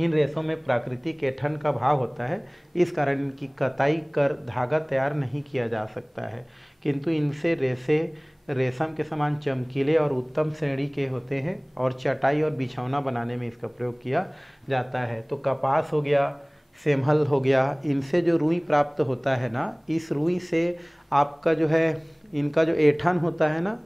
इन रेशों में प्राकृतिक ऐठन का भाव होता है। इस कारण इनकी कताई कर धागा तैयार नहीं किया जा सकता है। किंतु इनसे रेसे रेशम के समान चमकीले और उत्तम श्रेणी के होते हैं और चटाई और बिछौना बनाने में इसका प्रयोग किया जाता है। तो कपास हो गया, सेमहल हो गया, इनसे जो रुई प्राप्त होता है ना, इस रुई से आपका जो है इनका जो ऐठन होता है ना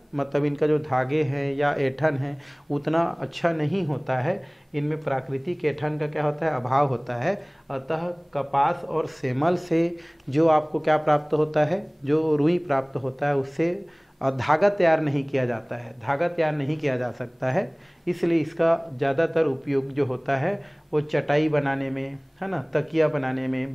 मतलब इनका जो धागे हैं या ऐठन है, उतना अच्छा नहीं होता है। इनमें प्राकृतिक ऐठन का क्या होता है? अभाव होता है। अतः कपास और सेमल से जो आपको क्या प्राप्त होता है, जो रुई प्राप्त होता है, उससे धागा तैयार नहीं किया जाता है। धागा तैयार नहीं किया जा सकता है। इसलिए इसका ज़्यादातर उपयोग जो होता है, वो चटाई बनाने में, है ना, तकिया बनाने में,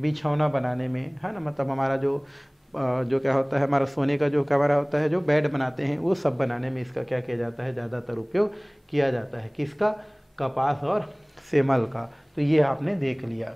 बिछौना बनाने में, है ना मतलब हमारा जो जो क्या होता है, हमारा सोने का जो कमरा होता है, जो बेड बनाते हैं, वो सब बनाने में इसका क्या किया जाता है, ज़्यादातर उपयोग किया जाता है। किसका? कपास और सेमल का। तो ये आपने देख लिया।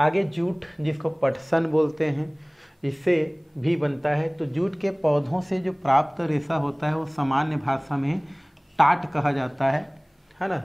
आगे जूट जिसको पटसन बोलते हैं, इससे भी बनता है। तो जूट के पौधों से जो प्राप्त रेशा होता है, वो सामान्य भाषा में टाट कहा जाता है है ना?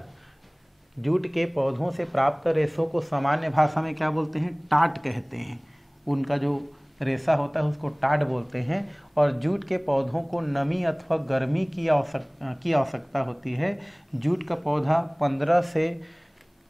जूट के पौधों से प्राप्त रेशों को सामान्य भाषा में क्या बोलते हैं? टाट कहते हैं। उनका जो रेशा होता है, उसको टाट बोलते हैं और जूट के पौधों को नमी अथवा गर्मी की आवश्यक, की आवश्यकता होती है। जूट का पौधा 15 से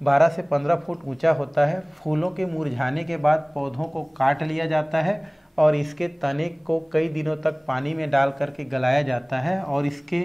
12 से 15 फुट ऊँचा होता है। फूलों के मुरझाने के बाद पौधों को काट लिया जाता है और इसके तने को कई दिनों तक पानी में डाल करके गलाया जाता है और इसके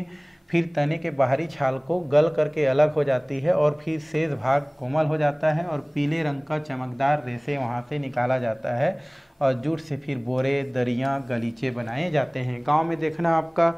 फिर तने के बाहरी छाल को गल करके अलग हो जाती है और फिर शेष भाग कोमल हो जाता है और पीले रंग का चमकदार रेसे वहाँ से निकाला जाता है। और जूट से फिर बोरे, दरियाँ, गलीचे बनाए जाते हैं। गाँव में देखना आपका,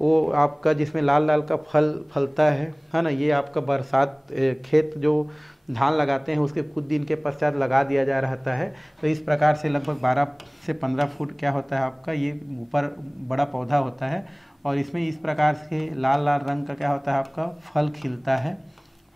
वो आपका जिसमें लाल लाल का फल फलता है है ना? ये आपका बरसात खेत जो धान लगाते हैं, उसके कुछ दिन के पश्चात लगा दिया जा रहता है। तो इस प्रकार से लगभग 12 से 15 फुट क्या होता है आपका? ये ऊपर बड़ा पौधा होता है और इसमें इस प्रकार से लाल लाल रंग का क्या होता है आपका? फल खिलता है।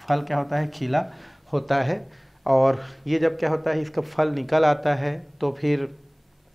फल क्या होता है? खिला होता है। और ये जब क्या होता है, इसका फल निकल आता है तो फिर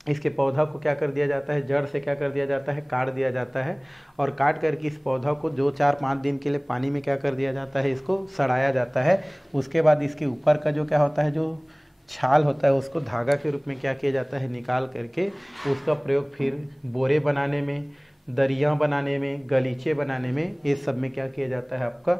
इसके पौधा को क्या कर दिया जाता है? जड़ से क्या कर दिया जाता है? काट दिया जाता है और काट करके इस पौधा को दो, चार, पाँच दिन के लिए पानी में क्या कर दिया जाता है? इसको सड़ाया जाता है। उसके बाद इसके ऊपर का जो क्या होता है, जो छाल होता है, उसको धागा के रूप में क्या किया जाता है? निकाल करके उसका प्रयोग फिर बोरे बनाने में, दरिया बनाने में, गलीचे बनाने में, ये सब में क्या किया जाता है? आपका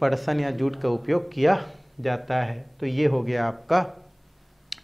पड़सन या जूट का उपयोग किया जाता है। तो ये हो गया आपका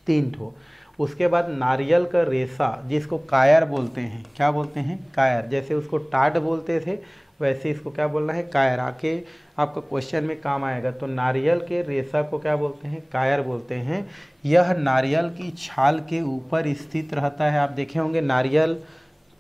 तीन ठो। उसके बाद नारियल का रेशा, जिसको कायर बोलते हैं। क्या बोलते हैं? कायर। जैसे उसको टाट बोलते थे, वैसे इसको क्या बोलना है? कायर। आके आपका क्वेश्चन में काम आएगा। तो नारियल के रेशा को क्या बोलते हैं? कायर बोलते हैं। यह नारियल की छाल के ऊपर स्थित रहता है। आप देखे होंगे, नारियल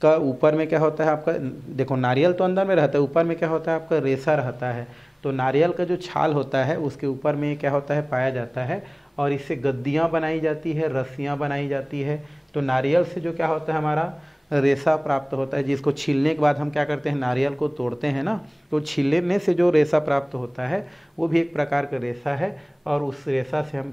का ऊपर में क्या होता है आपका? देखो, नारियल तो अंदर में रहता है, ऊपर में क्या होता है? आपका रेशा रहता है। तो नारियल का जो छाल होता है, उसके ऊपर में क्या होता है, पाया जाता है और इससे गद्दियाँ बनाई जाती है, रस्सियाँ बनाई जाती है। तो नारियल से जो क्या होता है हमारा, रेशा प्राप्त होता है, जिसको छीलने के बाद हम क्या करते हैं, नारियल को तोड़ते हैं ना तो छीलने से जो रेशा प्राप्त होता है, वो भी एक प्रकार का रेशा है और उस रेशा से हम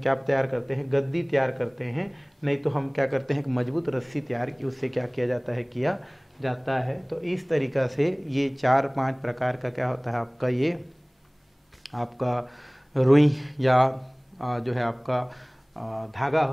क्या तैयार करते हैं, गद्दी तैयार करते हैं। नहीं तो हम क्या करते हैं, एक मज़बूत रस्सी तैयार की, उससे क्या किया जाता है, किया जाता है। तो इस तरीक़ा से ये चार पाँच प्रकार का क्या होता है आपका ये आपका रुई या जो है आपका धागा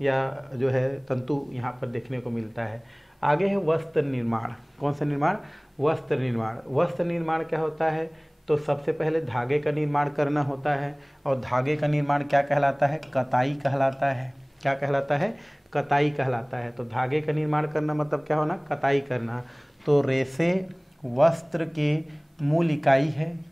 या जो है तंतु यहाँ पर देखने को मिलता है। आगे है वस्त्र निर्माण। कौन सा निर्माण? वस्त्र निर्माण। वस्त्र निर्माण क्या होता है? तो सबसे पहले धागे का निर्माण करना होता है और धागे का निर्माण क्या कहलाता है? कताई कहलाता है। क्या कहलाता है? कताई कहलाता है। तो धागे का निर्माण करना मतलब क्या होना? कताई करना। तो रेसे वस्त्र के मूल इकाई है।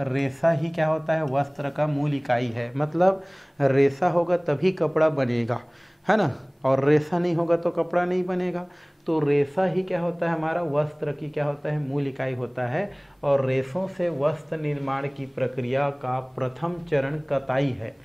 रेशा ही क्या होता है? वस्त्र का मूल इकाई है। मतलब रेशा होगा तभी कपड़ा बनेगा, है ना? और रेशा नहीं होगा तो कपड़ा नहीं बनेगा। तो रेशा ही क्या होता है हमारा? वस्त्र की क्या होता है? मूल इकाई होता है। और रेशों से वस्त्र निर्माण की प्रक्रिया का प्रथम चरण कताई है।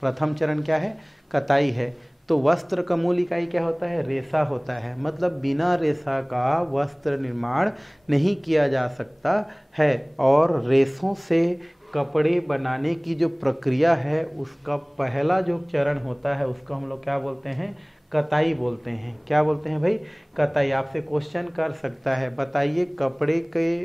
प्रथम चरण क्या है? कताई है। तो वस्त्र का मूल इकाई क्या होता है? रेशा होता है। मतलब बिना रेशा का वस्त्र निर्माण नहीं किया जा सकता है। और रेशों से कपड़े बनाने की जो प्रक्रिया है, उसका पहला जो चरण होता है, उसको हम लोग क्या बोलते हैं? कताई बोलते हैं। क्या बोलते हैं भाई? कताई। आपसे क्वेश्चन कर सकता है। बताइए, कपड़े के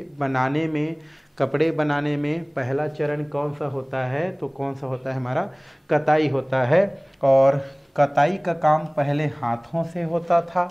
बनाने में, कपड़े बनाने में पहला चरण कौन सा होता है? तो कौन सा होता है हमारा? कताई होता है। और कताई का काम पहले हाथों से होता था,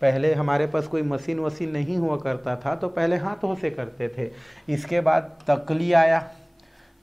पहले हमारे पास कोई मशीन वसीन नहीं हुआ करता था तो पहले हाथों से करते थे। इसके बाद तकली आया,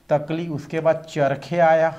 तकली, उसके बाद चरखे आया,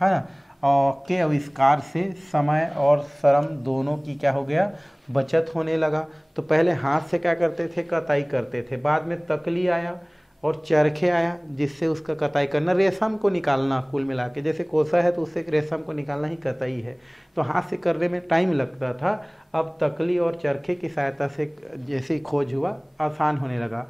है ना? और के आविष्कार से समय और श्रम दोनों की क्या हो गया? बचत होने लगा। तो पहले हाथ से क्या करते थे? कताई करते थे। बाद में तकली आया और चरखे आया, जिससे उसका कताई करना, रेशम को निकालना, कुल मिला के। जैसे कोसा है तो उससे रेशम को निकालना ही कताई है। तो हाथ से करने में टाइम लगता था। अब तकली और चरखे की सहायता से जैसे खोज हुआ, आसान होने लगा।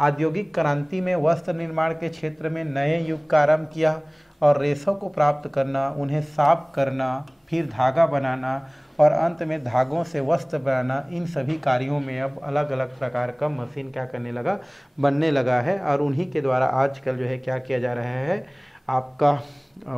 औद्योगिक क्रांति में वस्त्र निर्माण के क्षेत्र में नए युग का आरंभ किया और रेशों को प्राप्त करना, उन्हें साफ़ करना, फिर धागा बनाना और अंत में धागों से वस्त्र बनाना, इन सभी कार्यों में अब अलग अलग प्रकार का मशीन क्या करने लगा, बनने लगा है और उन्हीं के द्वारा आजकल जो है क्या किया जा रहा है, आपका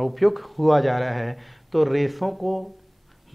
उपयोग हुआ जा रहा है। तो रेशों को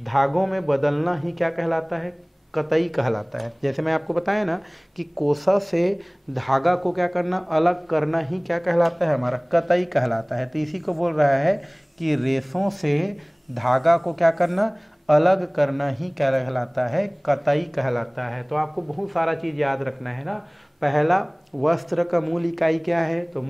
धागों में बदलना ही क्या कहलाता है? कतई कहलाता है। जैसे मैं आपको बताया ना कि कोसा से धागा को क्या करना, अलग करना ही क्या कहलाता है? हमारा कतई कहलाता है। तो इसी को बोल रहा है कि रेशों से धागा को क्या करना, अलग करना ही क्या कहलाता है? कतई कहलाता है। तो आपको बहुत सारा चीज़ याद रखना है ना। पहला, वस्त्र का मूल इकाई क्या है? तो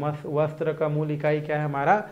वस्त्र का मूल इकाई क्या है हमारा?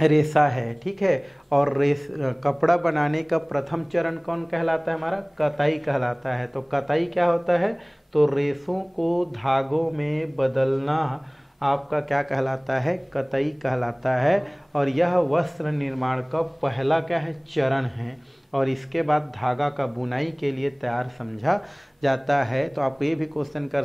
रेशा है, ठीक है? और रेस, कपड़ा बनाने का प्रथम चरण कौन कहलाता है हमारा? कताई कहलाता है। तो कताई क्या होता है? तो रेशों को धागों में बदलना आपका क्या कहलाता है? कतई कहलाता है। और यह वस्त्र निर्माण का पहला क्या है? चरण है। और इसके बाद धागा का बुनाई के लिए तैयार समझा जाता है। तो आपको ये भी क्वेश्चन कर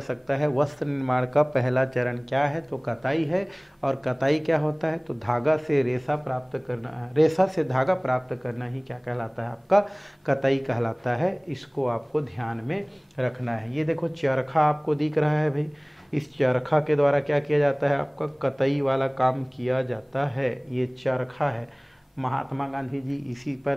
सकता है, वस्त्र निर्माण का पहला चरण क्या है? तो कताई है। और कताई क्या होता है? तो धागा से रेशा प्राप्त करना, रेशा से धागा प्राप्त करना ही क्या कहलाता है आपका? कताई कहलाता है। इसको आपको ध्यान में रखना है। ये देखो, चरखा आपको दिख रहा है भाई। इस चरखा के द्वारा क्या किया जाता है? आपका कतई वाला काम किया जाता है। ये चरखा है। महात्मा गांधी जी इसी पर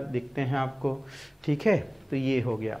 दिखते हैं आपको। ठीक है? तो ये हो गया।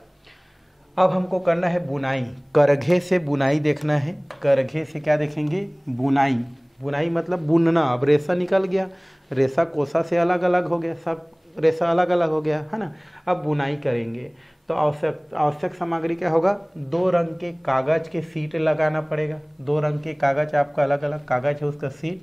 अब हमको करना है बुनाई। करघे से बुनाई देखना है। करघे से क्या देखेंगे? बुनाई। बुनाई मतलब बुनना। अब रेशा निकल गया। रेशा कोसा से अलग अलग हो गया। सब रेशा अलग अलग हो गया, है ना? अब बुनाई करेंगे। तो आवश्यक आवश्यक सामग्री क्या होगा? दो रंग के कागज़ के सीट लगाना पड़ेगा। दो रंग के कागज़, आपका अलग अलग कागज़ है उसका सीट।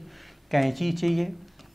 कैंची चाहिए,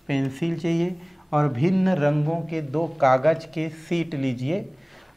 पेंसिल चाहिए और भिन्न रंगों के दो कागज़ के सीट लीजिए।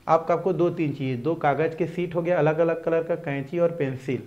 आपका आपको दो तीन चाहिए। दो कागज़ के सीट हो गया अलग अलग कलर का, कैंची और पेंसिल।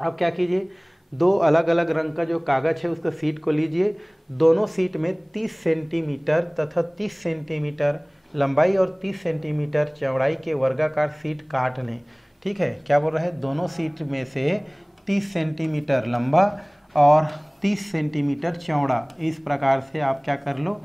अब क्या कीजिए? दो अलग अलग रंग का जो कागज़ है, उसका सीट को लीजिए। दोनों सीट में 30 सेंटीमीटर तथा 30 सेंटीमीटर लंबाई और 30 सेंटीमीटर चौड़ाई के वर्गाकार सीट काट लें। ठीक है? क्या बोल रहा है? दोनों सीट में से 30 सेंटीमीटर लंबा और 30 सेंटीमीटर चौड़ा। इस प्रकार से आप क्या कर लो?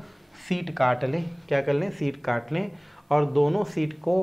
सीट काट लें। क्या कर लें? सीट काट लें और दोनों सीट को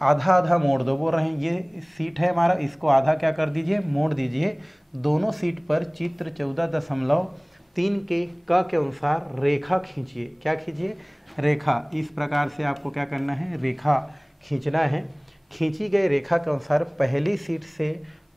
आधा आधा मोड़ दो। बोल रहे हैं ये सीट है हमारा, इसको आधा क्या कर दीजिए? मोड़ दीजिए। दोनों सीट पर चित्र चौदह दशमलव तीन के क के अनुसार रेखा खींचिए। क्या खींचिए? रेखा। इस प्रकार से आपको क्या करना है? रेखा खींचना है। खींची गई रेखा के अनुसार पहली सीट से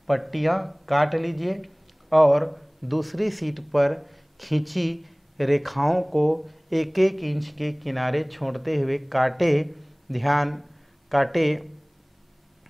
पट्टियाँ काट लीजिए और दूसरी सीट पर खींची रेखाओं को एक एक इंच के किनारे छोड़ते हुए काटे ध्यान, काटे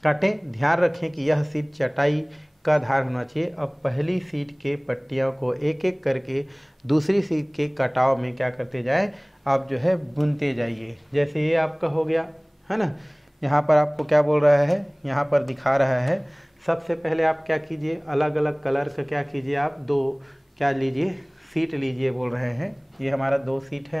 काटे ध्यान रखें कि यह सीट चटाई का धार होना चाहिए। अब पहली सीट के पट्टियों को एक एक करके दूसरी सीट के कटाव में क्या करते जाए? आप जो है बुनते जाइए। जैसे ये आपका हो गया, है ना? यहाँ पर आपको क्या बोल रहा है? यहाँ पर दिखा रहा है। सबसे पहले आप क्या कीजिए? अलग अलग कलर का क्या कीजिए आप? दो, क्या लीजिए? सीट लीजिए बोल रहे हैं। ये हमारा दो सीट है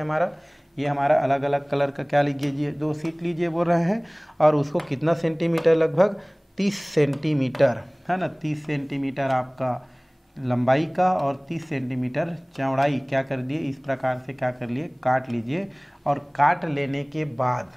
हमारा। ये हमारा अलग अलग कलर का क्या लीजिए दो सीट लीजिए बोल रहे हैं। और उसको कितना सेंटीमीटर लगभग? तीस सेंटीमीटर है ना? तीस सेंटीमीटर आपका लंबाई का और तीस सेंटीमीटर चौड़ाई। क्या कर दिए? इस प्रकार से क्या कर लिए? काट लीजिए। और काट लेने के बाद,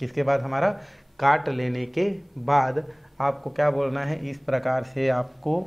किसके बाद हमारा? काट लेने के बाद आपको क्या बोलना है? इस प्रकार से आपको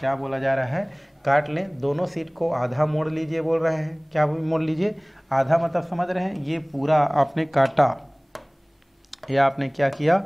क्या बोला जा रहा है? काट लें, दोनों सीट को आधा मोड़ लीजिए बोल रहे हैं। क्या मोड़ लीजिए? आधा मतलब समझ रहे हैं? ये पूरा आपने काटा। या आपने क्या किया?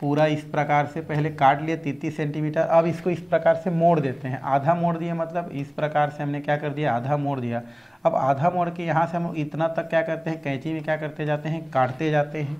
पूरा इस प्रकार से पहले काट लिया तीतीस सेंटीमीटर। अब इसको इस प्रकार से मोड़ देते हैं। आधा मोड़ दिया मतलब इस प्रकार से हमने क्या कर दिया? आधा मोड़ दिया। अब आधा मोड़ के यहाँ से हम इतना तक क्या करते हैं? कैंची में क्या करते जाते हैं? काटते जाते हैं।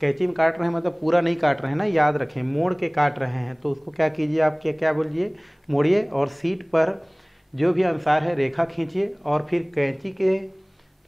कैंची में काट रहे हैं मतलब पूरा नहीं काट रहे हैं ना, याद रखें, मोड़ के काट रहे हैं। तो उसको क्या कीजिए आप, क्या क्या बोलिए? मोड़िए और सीट पर जो भी अनुसार है, रेखा खींचिए और फिर कैंची के,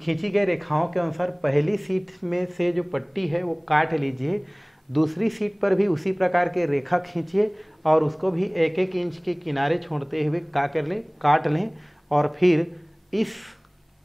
खींची गई रेखाओं के अनुसार पहली सीट में से जो पट्टी है, वो काट लीजिए। दूसरी सीट पर भी उसी प्रकार के रेखा खींचिए और उसको भी एक एक इंच के किनारे छोड़ते हुए का कर लें, काट लें और फिर इस,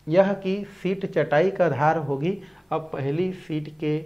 यह की सीट चटाई का धार होगी। अब पहली सीट के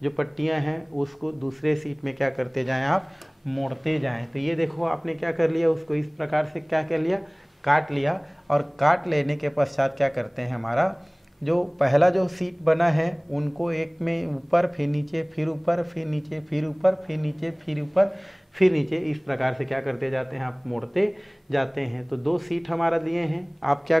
जो पट्टियाँ हैं, उसको दूसरे सीट में क्या करते जाएँ आप? मोड़ते जाएँ। तो ये देखो आपने क्या कर लिया, उसको इस प्रकार से क्या कर लिया? काट लिया। और काट लेने के पश्चात क्या करते हैं हमारा, जो पहला जो सीट बना है, उनको एक में ऊपर, फिर नीचे, फिर ऊपर, फिर नीचे, फिर ऊपर, फिर नीचे, फिर ऊपर, फिर नीचे, इस प्रकार से क्या करते जाते हैं आप? मोड़ते जाते हैं। तो दो सीट हमारा लिए हैं। आप क्या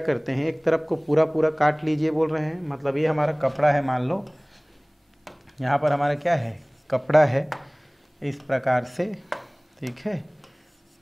करते हैं? एक तरफ़ को पूरा पूरा काट लीजिए बोल रहे हैं। मतलब ये हमारा कपड़ा है, मान लो। यहाँ पर हमारा क्या है? कपड़ा है। इस प्रकार से, ठीक है?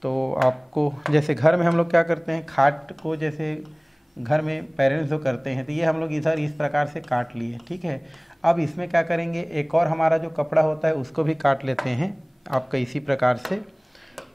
तो आपको जैसे घर में हम लोग क्या करते हैं? खाट को जैसे घर में पेरेंट्स जो करते हैं तो ये हम लोग इधर इस प्रकार से काट लिए, ठीक है? अब इसमें क्या करेंगे? एक और हमारा जो कपड़ा होता है, उसको भी काट लेते हैं। आपका इसी प्रकार से,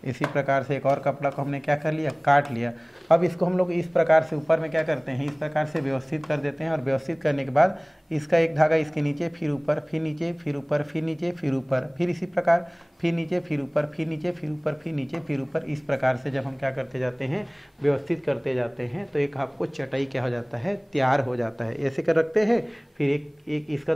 इसी प्रकार से एक और कपड़ा को हमने क्या कर लिया? काट लिया। अब इसको हम लोग इस प्रकार से ऊपर में क्या करते हैं? इस प्रकार से व्यवस्थित कर देते हैं और व्यवस्थित करने के बाद इसका एक धागा इसके नीचे, फिर ऊपर, फिर नीचे, फिर ऊपर, फिर नीचे, फिर ऊपर, फिर इसी प्रकार, फिर नीचे, फिर ऊपर, फिर नीचे, फिर ऊपर, फिर नीचे, फिर ऊपर। इस प्रकार से जब हम क्या करते जाते हैं, व्यवस्थित करते जाते हैं तो एक आपको चटाई क्या हो जाता है? तैयार हो जाता है। ऐसे कर रखते हैं, फिर एक एक इसका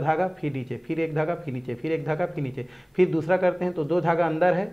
धागा, फिर नीचे, फिर एक धागा, फिर नीचे, फिर एक धागा, फिर नीचे, फिर दूसरा करते हैं तो दो धागा अंदर है,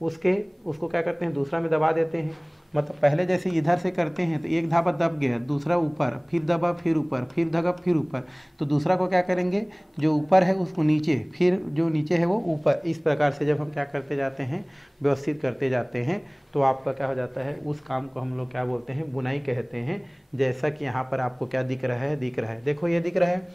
उसके, उसको क्या करते हैं? दूसरा में दबा देते हैं। मतलब पहले जैसे इधर से करते हैं तो एक धाबा दब गया, दूसरा ऊपर, फिर दबा, फिर ऊपर, फिर धगा, फिर ऊपर। तो दूसरा को क्या करेंगे? जो ऊपर है उसको नीचे, फिर जो नीचे है वो ऊपर। इस प्रकार से जब हम क्या करते जाते हैं, व्यवस्थित करते जाते हैं तो आपका क्या हो जाता है? उस काम को हम लोग क्या बोलते हैं? बुनाई कहते हैं। जैसा कि यहाँ पर आपको क्या दिख रहा है? दिख रहा है। देखो ये दिख रहा है।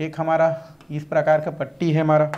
एक हमारा इस प्रकार का पट्टी है हमारा।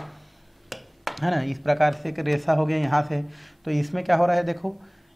है ना? इस प्रकार से एक रेसा हो गया यहाँ से। तो इसमें क्या हो रहा है? देखो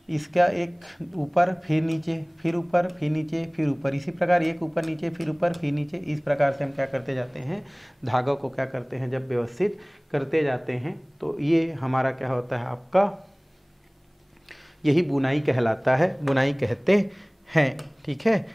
इसका एक ऊपर, फिर नीचे, फिर ऊपर, फिर नीचे, फिर ऊपर। इसी प्रकार एक ऊपर, नीचे, फिर ऊपर, फिर नीचे। इस प्रकार से हम क्या करते जाते हैं? धागों को क्या करते हैं? जब व्यवस्थित करते जाते हैं तो ये हमारा क्या होता है आपका? यही बुनाई कहलाता है, बुनाई कहते हैं, ठीक है?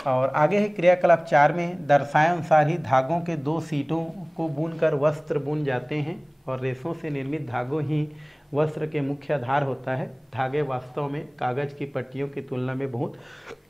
और आगे है क्रियाकलाप चार में दर्शाए अनुसार ही धागों के दो सीटों को बुनकर वस्त्र बुन जाते हैं और रेशों से निर्मित धागों ही वस्त्र के मुख्य आधार होता है। धागे वास्तव में कागज़ की पट्टियों की तुलना में बहुत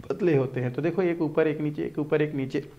पतले होते हैं। तो देखो, एक ऊपर, एक नीचे, एक ऊपर, एक नीचे।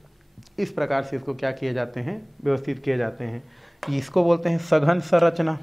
इस प्रकार से इसको क्या किए जाते हैं? व्यवस्थित किए जाते हैं। इसको बोलते हैं सघन संरचना।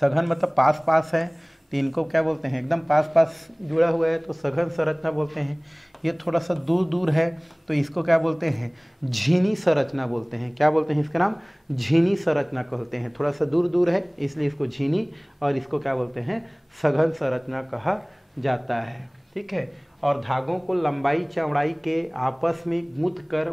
सघन मतलब पास पास है। तो इनको क्या बोलते हैं? एकदम पास पास जुड़ा हुआ है तो सघन संरचना बोलते हैं। ये थोड़ा सा दूर दूर है तो इसको क्या बोलते हैं? झीनी संरचना बोलते हैं। क्या बोलते हैं इसका नाम? झीनी संरचना कहते हैं। थोड़ा सा दूर दूर है, इसलिए इसको झीनी और इसको क्या बोलते हैं? सघन संरचना कहा जाता है। ठीक है? और धागों को लंबाई, चौड़ाई के आपस में गूंथ कर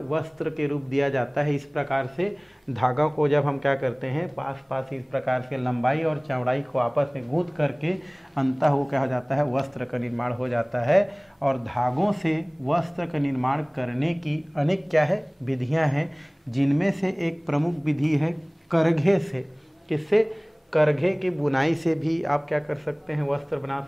वस्त्र के रूप दिया जाता है। इस प्रकार से धागा को जब हम क्या करते हैं पास पास इस प्रकार से लंबाई और चौड़ाई को आपस में गूंथ करके अंत हो क्या हो जाता है, वस्त्र का निर्माण हो जाता है। और धागों से वस्त्र का निर्माण करने की अनेक क्या है? विधियाँ हैं, जिनमें से एक प्रमुख विधि है करघे से। किससे? करघे की बुनाई से भी आप क्या कर सकते हैं, वस्त्र बना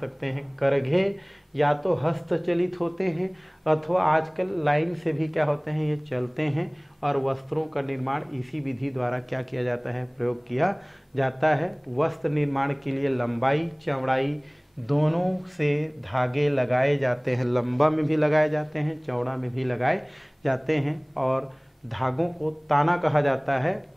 सकते हैं। करघे या तो हस्तचलित होते हैं, अथवा आजकल लाइन से भी क्या होते हैं, ये चलते हैं। और वस्त्रों का निर्माण इसी विधि द्वारा क्या किया जाता है? प्रयोग किया जाता है। वस्त्र निर्माण के लिए लंबाई, चौड़ाई दोनों से धागे लगाए जाते हैं। लंबा में भी लगाए जाते हैं, चौड़ा में भी लगाए जाते हैं और धागों को ताना कहा जाता है।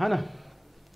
है ना?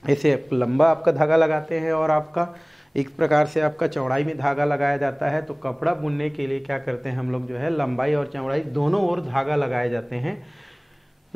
ऐसे लंबा आपका धागा लगाते हैं और आपका एक प्रकार से आपका चौड़ाई में धागा लगाया जाता है। तो कपड़ा बुनने के लिए क्या करते हैं हम लोग जो है? लंबाई और चौड़ाई दोनों ओर धागा लगाए जाते हैं।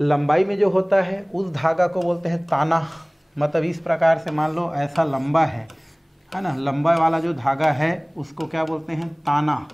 लंबाई में जो होता है, उस धागा को बोलते हैं ताना। मतलब इस प्रकार से मान लो ऐसा लंबा है है ना? लंबा वाला जो धागा है, उसको क्या बोलते हैं? ताना।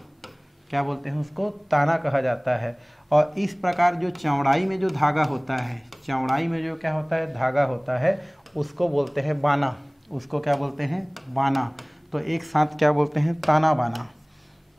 क्या बोलते हैं उसको? ताना कहा जाता है। और इस प्रकार जो चौड़ाई में जो धागा होता है, चौड़ाई में जो क्या होता है? धागा होता है, उसको बोलते हैं बाना। उसको क्या बोलते हैं? बाना। तो एक साथ क्या बोलते हैं? ताना बाना।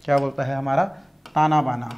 क्या बोलता है हमारा? ताना बाना।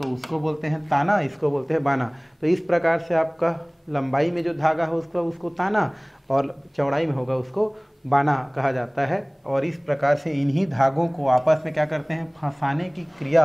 तो उसको बोलते हैं ताना, इसको बोलते हैं बाना। तो इस प्रकार से आपका लंबाई में जो धागा हो उसका, उसको ताना और चौड़ाई में होगा उसको बाना कहा जाता है। और इस प्रकार से इन्हीं धागों को आपस में क्या करते हैं? फंसाने की क्रिया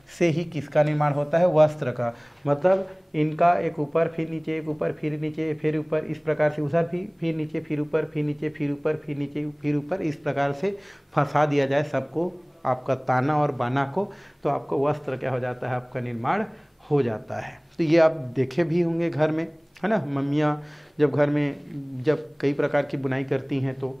से ही किसका निर्माण होता है? वस्त्र का। मतलब इनका एक ऊपर, फिर नीचे, एक ऊपर, फिर नीचे, फिर ऊपर, इस प्रकार से उधर भी, फिर नीचे, फिर ऊपर, फिर नीचे, फिर ऊपर, फिर नीचे, फिर ऊपर। इस प्रकार से फंसा दिया जाए सबको। आपका ताना और बाना को तो आपको वस्त्र क्या हो जाता है, आपका निर्माण हो जाता है। तो ये आप देखे भी होंगे घर में, है ना? मम्मियाँ जब घर में, जब कई प्रकार की बुनाई करती हैं तो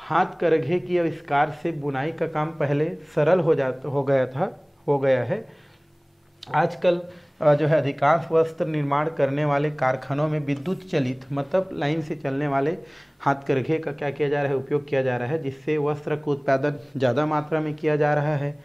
हाथ करघे की आविष्कार से बुनाई का काम पहले सरल हो जा हो गया था, हो गया है। आजकल जो है अधिकांश वस्त्र निर्माण करने वाले कारखानों में विद्युत चलित मतलब लाइन से चलने वाले हाथ करघे का क्या किया जा रहा है, उपयोग किया जा रहा है, जिससे वस्त्र का उत्पादन ज़्यादा मात्रा में किया जा रहा है।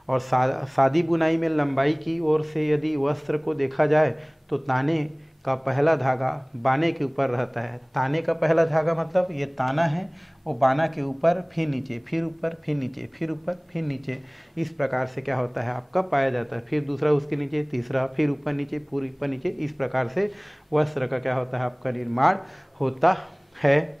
और सादी बुनाई में लंबाई की ओर से यदि वस्त्र को देखा जाए तो ताने का पहला धागा बाने के ऊपर रहता है। ताने का पहला धागा मतलब ये ताना है वो बाना के ऊपर, फिर नीचे, फिर ऊपर, फिर नीचे, फिर ऊपर, फिर नीचे। इस प्रकार से क्या होता है, आपका पाया जाता है। फिर दूसरा, उसके नीचे, तीसरा, फिर ऊपर नीचे, पूरी ऊपर नीचे। इस प्रकार से वस्त्र का क्या होता है, आपका निर्माण होता है।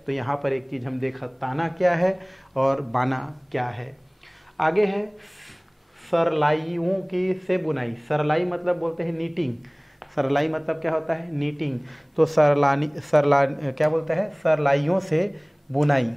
तो यहाँ पर एक चीज़ हम देखा, ताना क्या है और बाना क्या है। आगे है सरलाइयों की से बुनाई। सरलाई मतलब बोलते हैं नीटिंग। सरलाई मतलब क्या होता है? नीटिंग। तो सरलानी, सरला, क्या बोलते हैं? सरलाइयों से बुनाई।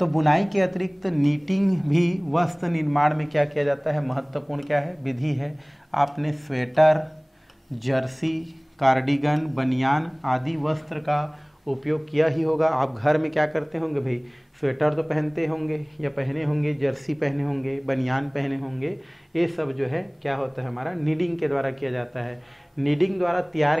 तो बुनाई के अतिरिक्त नीटिंग भी वस्त्र निर्माण में क्या किया जाता है? महत्वपूर्ण क्या है? विधि है। आपने स्वेटर, जर्सी, कार्डिगन, बनियान आदि वस्त्र का उपयोग किया ही होगा। आप घर में क्या करते होंगे भाई? स्वेटर तो पहनते होंगे या पहने होंगे, जर्सी पहने होंगे, बनियान पहने होंगे। ये सब जो है, क्या होता है हमारा? नीडिंग के द्वारा किया जाता है। नीडिंग द्वारा तैयार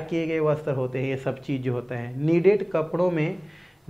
किए गए वस्त्र होते हैं, ये सब चीज़ जो होते हैं। नीडेड कपड़ों में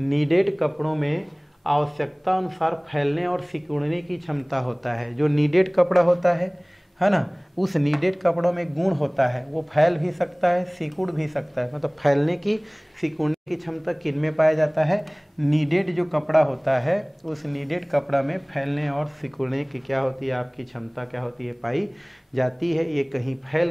नीडेड कपड़ों में आवश्यकता अनुसार फैलने और सिकुड़ने की क्षमता होता है। जो नीडेड कपड़ा होता है है ना? उस नीडेड कपड़ों में गुण होता है। वो फैल भी सकता है, सिकुड़ भी सकता है। मतलब फैलने की, सिकुड़ने की क्षमता किन में पाया जाता है? नीडेड जो कपड़ा होता है, उस नीडेड कपड़ा में फैलने और सिकुड़ने की क्या होती है? आपकी क्षमता क्या होती है? पाई जाती है। ये कहीं फैल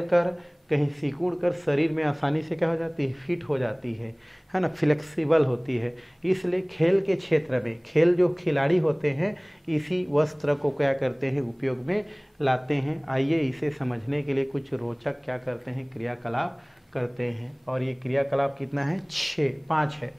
कर कहीं सिकुड़ कर शरीर में आसानी से क्या हो जाती है? फिट हो जाती है। है ना? फ्लेक्सिबल होती है। इसलिए खेल के क्षेत्र में, खेल जो खिलाड़ी होते हैं, इसी वस्त्र को क्या करते हैं? उपयोग में लाते हैं। आइए इसे समझने के लिए कुछ रोचक क्या करते हैं? क्रियाकलाप करते हैं। और ये क्रियाकलाप कितना है? छः, पाँच है।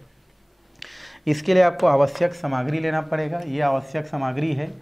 इसके लिए आपको आवश्यक सामग्री लेना पड़ेगा। ये आवश्यक सामग्री है।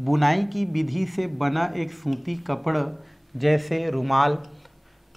बुनाई की विधि से बना एक सूती कपड़ा, जैसे रुमाल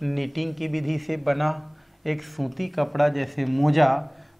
निटिंग की विधि से बना एक सूती कपड़ा जैसे मोजा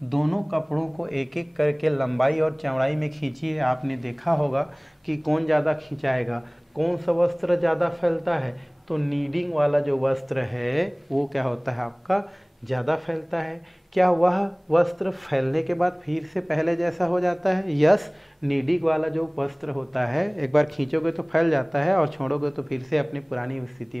दोनों कपड़ों को एक एक करके लंबाई और चौड़ाई में खींचिए। आपने देखा होगा कि कौन ज़्यादा खिंचाएगा, कौन सा वस्त्र ज़्यादा फैलता है? तो नीडिंग वाला जो वस्त्र है, वो क्या होता है आपका? ज़्यादा फैलता है, क्या वह वस्त्र फैलने के बाद फिर से पहले जैसा हो जाता है? यस नीडिंग वाला जो वस्त्र होता है, एक बार खींचोगे तो फैल जाता है और छोड़ोगे तो फिर से अपनी पुरानी स्थिति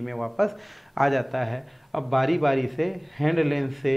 में वापस आ जाता है। अब बारी बारी से हैंड लेंस से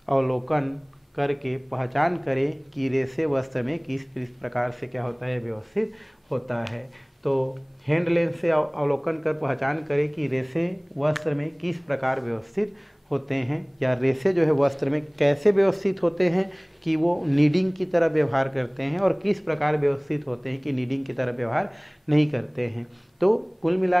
अवलोकन करके पहचान करें कि रेसे वस्त्र में किस किस प्रकार से क्या होता है, व्यवस्थित होता है। तो हैंड लेंस से अवलोकन कर पहचान करें कि रेसे वस्त्र में किस प्रकार व्यवस्थित होते हैं या रेसे जो है वस्त्र में कैसे व्यवस्थित होते हैं कि वो नीडिंग की तरह व्यवहार करते हैं और किस प्रकार व्यवस्थित होते हैं कि नीडिंग की तरह व्यवहार नहीं करते हैं। तो कुल मिला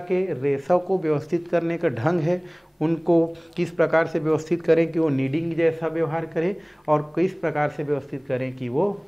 के रेसों को व्यवस्थित करने का ढंग है, उनको किस प्रकार से व्यवस्थित करें कि वो नीडिंग जैसा व्यवहार करें और किस प्रकार से व्यवस्थित करें कि वो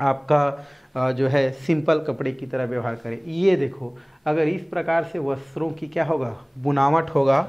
आपका जो है सिंपल कपड़े की तरह व्यवहार करें। ये देखो, अगर इस प्रकार से वस्त्रों की क्या होगा, बुनावट होगा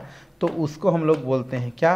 तो उसको हम लोग बोलते हैं क्या?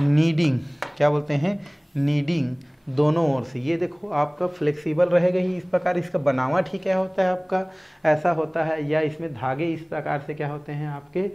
नीडिंग क्या बोलते हैं? नीडिंग दोनों ओर से। ये देखो, आपका फ्लेक्सिबल रहेगा ही इस प्रकार। इसका बनावट ही क्या होता है आपका? ऐसा होता है, या इसमें धागे इस प्रकार से क्या होते हैं आपके?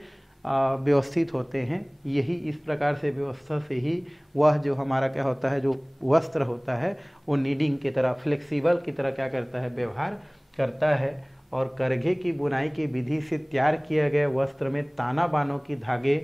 व्यवस्थित होते हैं। यही इस प्रकार से व्यवस्था से ही वह जो हमारा क्या होता है, जो वस्त्र होता है, वो नीडिंग की तरह फ्लेक्सिबल की तरह क्या करता है? व्यवहार करता है। और करघे की बुनाई की विधि से तैयार किए गए वस्त्र में ताना बानों की धागे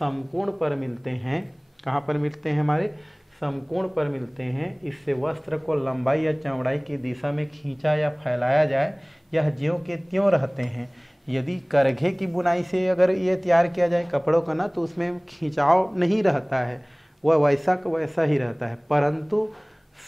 समकोण पर मिलते हैं। कहाँ पर मिलते हैं हमारे? समकोण पर मिलते हैं। इससे वस्त्र को लंबाई या चौड़ाई की दिशा में खींचा या फैलाया जाए, यह ज्यों के त्यों रहते हैं। यदि करघे की बुनाई से अगर ये तैयार किया जाए कपड़ों का ना तो उसमें खिंचाव नहीं रहता है। वह वैसा का वैसा ही रहता है। परंतु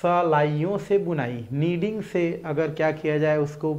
सलाइयों से बुनाई, नीडिंग से अगर क्या किया जाए, उसको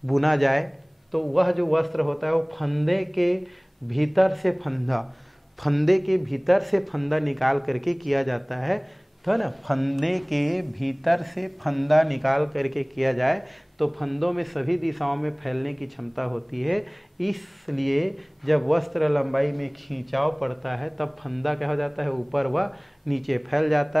बुना जाए तो वह जो वस्त्र होता है, वो फंदे के भीतर से फंदा। फंदे के भीतर से फंदा निकाल करके किया जाता है। तो ना, फंदे के भीतर से फंदा निकाल करके किया जाए तो फंदों में सभी दिशाओं में फैलने की क्षमता होती है। इसलिए जब वस्त्र लंबाई में खींचाव पड़ता है, तब फंदा क्या हो जाता है? ऊपर व नीचे फैल जाता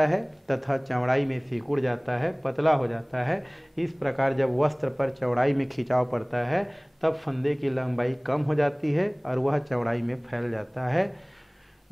है तथा चौड़ाई में सिकुड़ जाता है, पतला हो जाता है। इस प्रकार जब वस्त्र पर चौड़ाई में खिंचाव पड़ता है, तब फंदे की लंबाई कम हो जाती है और वह चौड़ाई में फैल जाता है।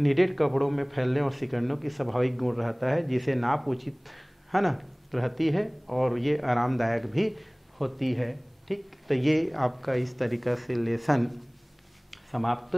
नीडेड कपड़ों में फैलने और सिकड़ने की स्वाभाविक गुण रहता है, जिसे नाप उचित, है ना, रहती है और ये आरामदायक भी होती है। ठीक तो ये आपका इस तरीक़ा से लेसन समाप्त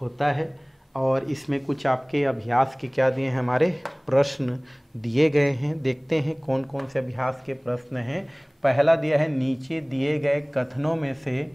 होता है। और इसमें कुछ आपके अभ्यास के क्या दिए हैं, हमारे प्रश्न दिए गए हैं। देखते हैं कौन कौन से अभ्यास के प्रश्न हैं। पहला दिया है, नीचे दिए गए कथनों में से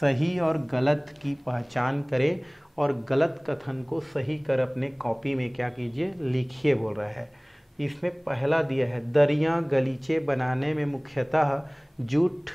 सही और गलत की पहचान करें। और गलत कथन को सही कर अपने कॉपी में क्या कीजिए? लिखिए बोल रहा है। इसमें पहला दिया है दरिया गलीचे बनाने में मुख्यतः जूट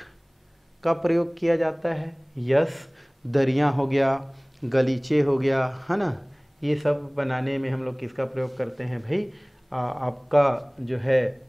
का प्रयोग किया जाता है। यस दरिया हो गया गलीचे हो गया है ना? ये सब बनाने में हम लोग किसका प्रयोग करते हैं भाई? आ, आपका जो है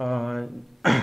आ,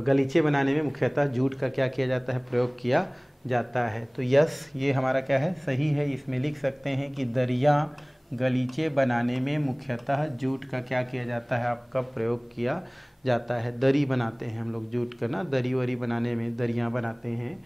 गलीचे बनाने में मुख्यतः जूट का क्या किया जाता है? प्रयोग किया जाता है। तो यस, ये हमारा क्या है? सही है। इसमें लिख सकते हैं कि दरिया गलीचे बनाने में मुख्यतः जूट का क्या किया जाता है? आपका प्रयोग किया जाता है। दरी बनाते हैं हम लोग जूट का ना। दरी वरी बनाने में दरियाँ बनाते हैं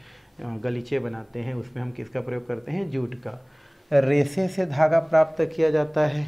गलीचे बनाते हैं। उसमें हम किसका प्रयोग करते हैं? जूट का। रेसे से धागा प्राप्त किया जाता है।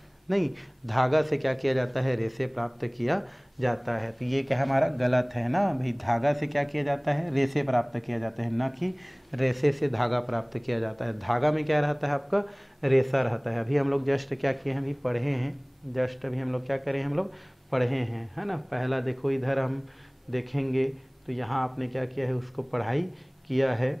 नहीं, धागा से क्या किया जाता है? रेसे प्राप्त किया जाता है। तो ये क्या हमारा गलत है ना? भाई, धागा से क्या किया जाता है? रेसे प्राप्त किया जाता है। न कि रेसे से धागा प्राप्त किया जाता है। धागा में क्या रहता है आपका? रेसा रहता है। अभी हम लोग जस्ट क्या किए हैं? अभी पढ़े हैं। जस्ट अभी हम लोग क्या करें? हम लोग पढ़े हैं, है ना? पहला देखो, इधर हम देखेंगे। तो यहाँ आपने क्या किया है? उसको पढ़ाई किया है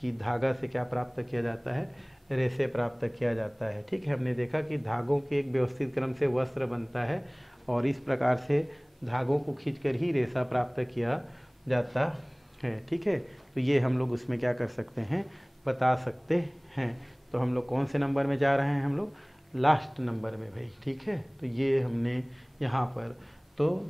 कि धागा से क्या प्राप्त किया जाता है? रेसे प्राप्त किया जाता है। ठीक है, हमने देखा कि धागों के एक व्यवस्थित क्रम से वस्त्र बनता है और इस प्रकार से धागों को खींचकर ही रेसा प्राप्त किया जाता है। ठीक है तो ये हम लोग उसमें क्या कर सकते हैं, बता सकते हैं। तो हम लोग कौन से नंबर में जा रहे हैं हम लोग? लास्ट नंबर में भाई, ठीक है? तो ये हमने यहाँ पर तो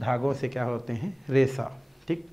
धागों से क्या होते हैं? रेसा, ठीक?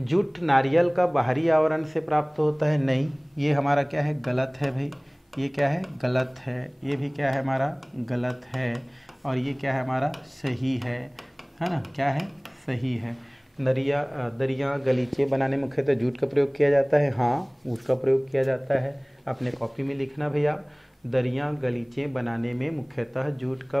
जूट नारियल का बाहरी आवरण से प्राप्त होता है? नहीं। ये हमारा क्या है? गलत है भाई। ये क्या है? गलत है। ये भी क्या है हमारा? गलत है। और ये क्या है हमारा? सही है। है ना? क्या है? सही है। दरिया दरिया गलीचे बनाने में मुख्यतः जूट का प्रयोग किया जाता है। हाँ ऊट का प्रयोग किया जाता है। अपने कॉपी में लिखना भैया। दरिया गलीचे बनाने में मुख्यतः जूट का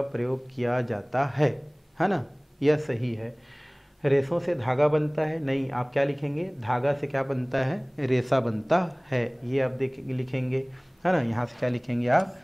प्रयोग किया जाता है। है ना? यह सही है। रेसों से धागा बनता है। नहीं, आप क्या लिखेंगे? धागा से क्या बनता है? रेसा बनता है। ये आप देख, लिखेंगे। है ना? यहाँ से क्या लिखेंगे आप?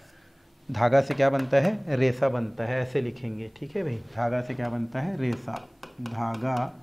धागा से क्या बनता है? रेसा बनता है। ऐसे लिखेंगे। ठीक है भाई? धागा से क्या बनता है? रेसा धागा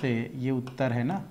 से ये उत्तर है ना?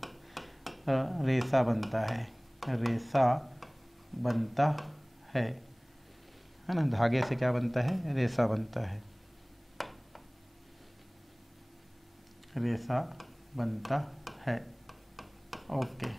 रेसा बनता है। रेसा बनता है। है ना? धागे से क्या बनता है? रेसा बनता है। रेसा बनता है। ओके।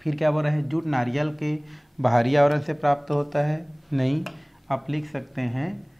फिर क्या बोल रहे हैं? जूट नारियल के बाहरी आवरण से प्राप्त होता है? नहीं। आप लिख सकते हैं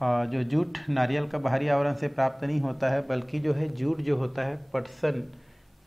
जो जूट नारियल का बाहरी आवरण से प्राप्त नहीं होता है, बल्कि जो है जूट जो होता है, पटसन,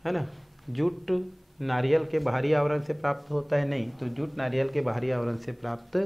है ना? जूट नारियल के बाहरी आवरण से प्राप्त होता है नहीं तो जूट नारियल के बाहरी आवरण से प्राप्त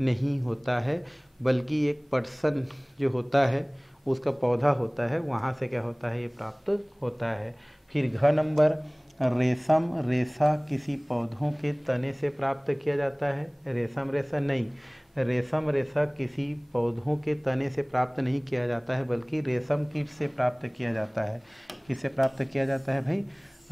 नहीं होता है, बल्कि एक पटसन जो होता है, उसका पौधा होता है, वहाँ से क्या होता है, ये प्राप्त होता है। फिर घ नंबर, रेशम, रेशा किसी पौधों के तने से प्राप्त किया जाता है, रेशम रेशा नहीं रेशम रेशा किसी पौधों के तने से प्राप्त नहीं किया जाता है, बल्कि रेशम कीट से प्राप्त किया जाता है। किससे प्राप्त किया जाता है भाई?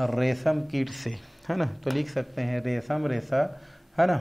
रेशम कीट से, है ना? तो लिख सकते हैं, रेशम रेशा, है ना?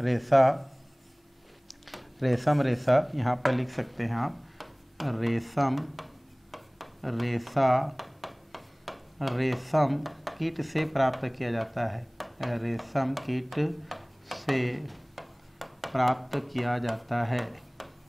रेशा, रेशम रेशा, यहाँ पर लिख सकते हैं आप। रेशम, रेशा, रेशम कीट से प्राप्त किया जाता है। रेशम कीट से प्राप्त किया जाता है।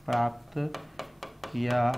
प्राप्त किया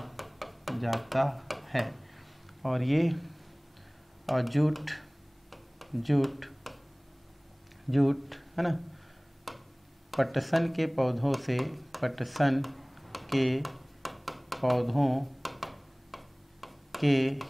जाता है। और ये जूट जूट जूट, है ना? पटसन के पौधों से, पटसन के पौधों के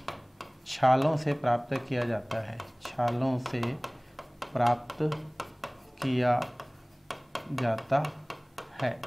छालों से प्राप्त किया जाता है। छालों से प्राप्त किया जाता है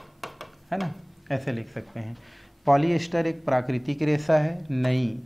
है ना? ऐसे लिख सकते हैं। पॉलीएस्टर एक प्राकृतिक रेशा है, नहीं,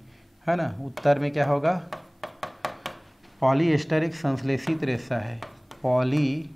है ना? उत्तर में क्या होगा? पॉलीएस्टर एक संश्लेषित रेशा है। पॉली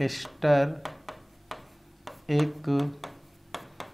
एस्टर एक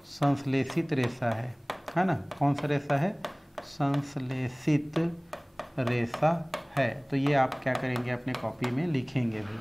संश्लेषित रेशा है है ना? कौन सा रेशा है? संश्लेषित रेशा है। तो ये आप क्या करेंगे? अपने कॉपी में लिखेंगे भी।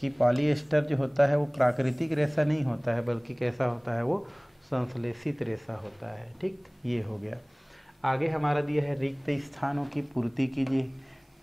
कि पॉलीएस्टर जो होता है वो प्राकृतिक रेशा नहीं होता है, बल्कि कैसा होता है वो संश्लेषित रेशा होता है। ठीक, ये हो गया। आगे हमारा दिया है रिक्त स्थानों की पूर्ति कीजिए।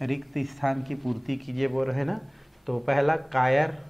रिक्त स्थान की पूर्ति कीजिए बोल रहे ना? तो पहला कायर,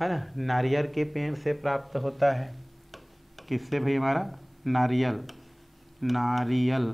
है ना? नारियल के पेड़ से प्राप्त होता है। किससे भाई हमारा? नारियल। नारियल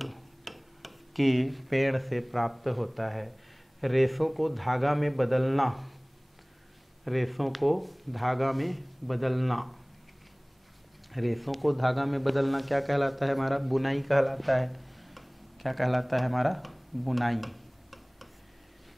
के पेड़ से प्राप्त होता है। रेशों को धागा में बदलना। रेशों को धागा में बदलना। रेशों को धागा में बदलना क्या कहलाता है हमारा? बुनाई कहलाता है। क्या कहलाता है हमारा? बुनाई।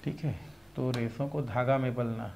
ठीक है तो रेशों को धागा में बदलना।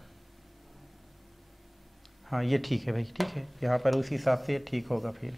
हाँ ये ठीक है भाई, ठीक है। यहाँ पर उस हिसाब से ये ठीक होगा फिर।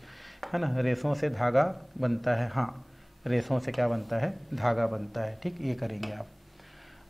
है ना? रेशों से धागा बनता है। हाँ रेशों से क्या बनता है? धागा बनता है। ठीक, ये करेंगे आप।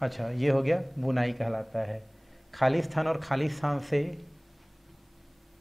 अच्छा ये हो गया, बुनाई कहलाता है। खाली स्थान और खाली स्थान से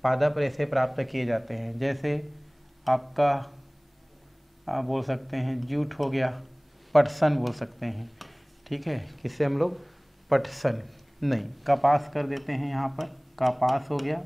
पादप रेशे प्राप्त किए जाते हैं। जैसे आपका, आप बोल सकते हैं, जूट हो गया, पटसन बोल सकते हैं। ठीक है? किससे हम लोग? पटसन। नहीं, कपास कर देते हैं यहाँ पर। कपास हो गया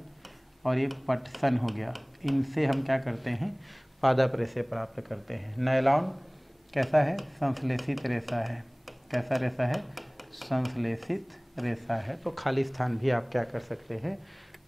और ये पटसन हो गया। इनसे हम क्या करते हैं? पादप रेशे प्राप्त करते हैं। नैलॉन कैसा है? संश्लेषित रेशा है। कैसा रेशा है? संश्लेषित रेशा है तो खाली स्थान भी आप क्या कर सकते हैं,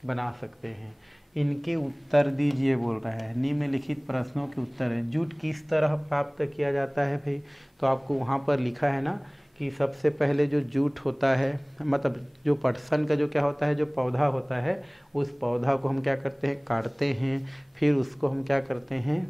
बना सकते हैं। इनके उत्तर दीजिए बोल रहा है। निम्नलिखित प्रश्नों के उत्तर है। जूट किस तरह प्राप्त किया जाता है भाई? तो आपको वहाँ पर लिखा है ना कि सबसे पहले जो जूट होता है मतलब जो पटसन का जो क्या होता है, जो पौधा होता है, उस पौधा को हम क्या करते हैं? काटते हैं। फिर उसको हम क्या करते हैं?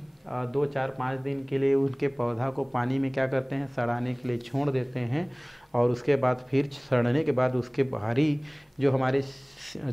दो, चार, पाँच दिन के लिए उनके पौधा को पानी में क्या करते हैं? सड़ाने के लिए छोड़ देते हैं। और उसके बाद फिर सड़ने के बाद उसके बाहरी जो हमारे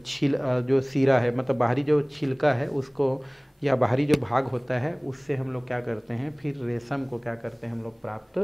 छिल जो सीरा है मतलब बाहरी जो छिलका है उसको, या बाहरी जो भाग होता है, उससे हम लोग क्या करते हैं, फिर रेशम को क्या करते हैं, हम लोग प्राप्त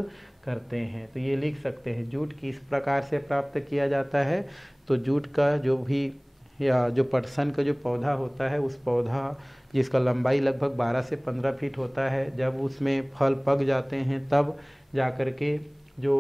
करते हैं। तो ये लिख सकते हैं, जूट किस प्रकार से प्राप्त किया जाता है? तो जूट का जो भी, या जो पटसन का जो पौधा होता है, उस पौधा जिसका लंबाई लगभग 12 से 15 फीट होता है, जब उसमें फल पक जाते हैं, तब जा कर के जो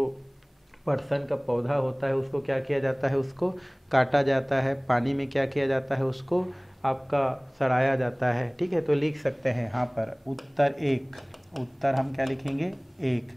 पटसन का पौधा होता है, उसको क्या किया जाता है? उसको काटा जाता है, पानी में क्या किया जाता है? उसको आपका सड़ाया जाता है। ठीक है तो लिख सकते हैं यहाँ पर। उत्तर एक। उत्तर हम क्या लिखेंगे? एक।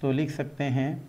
तो लिख सकते हैं,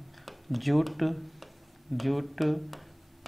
जूट जूट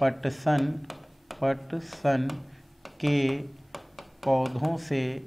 पटसन पटसन के पौधों से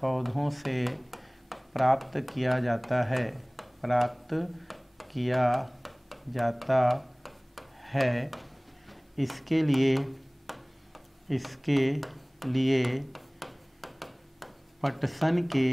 पौधों से प्राप्त किया जाता है। प्राप्त किया जाता है। इसके लिए इसके लिए पटसन के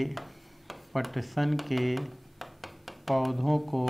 पटसन के पौधों को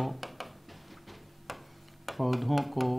पौधों को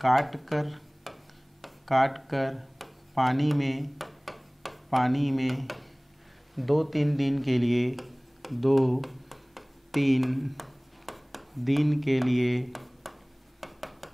काट कर काट कर पानी में पानी में दो तीन दिन के लिए, दो तीन दिन के लिए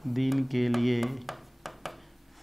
दिन के लिए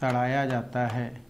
सड़ाया जाता है।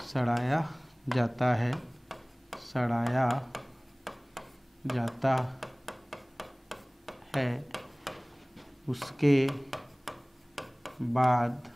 सड़ाया जाता है। सड़ाया जाता है। उसके बाद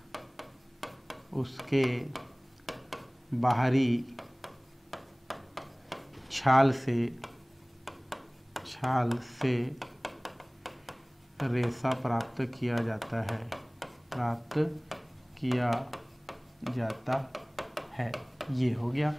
उसके बाहरी छाल से छाल से रेशा प्राप्त किया जाता है। प्राप्त किया जाता है। ये हो गया।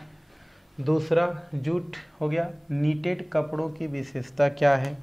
दूसरा, जूट हो गया। नीटेड कपड़ों की विशेषता क्या है?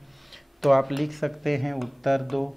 तो आप लिख सकते हैं, उत्तर दो।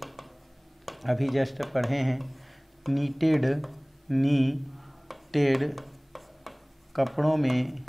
अभी जस्ट पढ़े हैं। नीटेड नी टेड कपड़ों में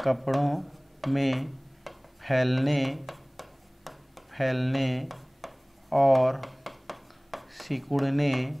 कपड़ों में फैलने फैलने और सिकुड़ने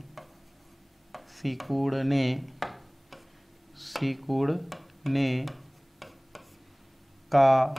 सिकुड़ने सिकुड़ने का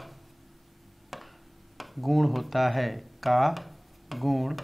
गुण होता है, का गुण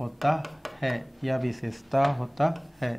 होता है या विशेषता होता है,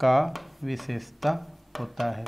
का विशेषता होता है।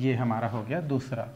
ये हमारा हो गया दूसरा।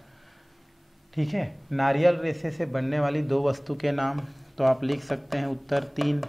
ठीक है? नारियल रेशे से बनने वाली दो वस्तु के नाम तो आप लिख सकते हैं उत्तर तीन।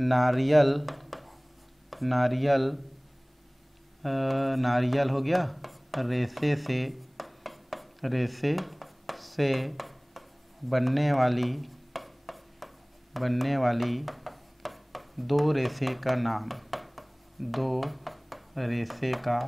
नारियल नारियल नारियल हो गया। रेसे से रेसे से बनने वाली बनने वाली दो रेसे का नाम। दो रेसे का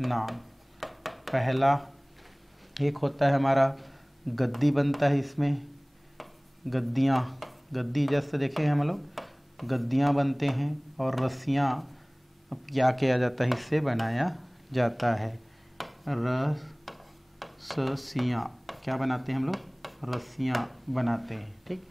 नाम। पहला एक होता है हमारा गद्दी बनता है इसमें। गद्दियाँ, गद्दी जैसे देखे हैं हम लोग। गद्दियाँ बनते हैं और रस्सियाँ क्या किया जाता है, इससे बनाया जाता है। रसियाँ क्या बनाते हैं हम लोग? रस्सियाँ बनाते हैं, ठीक?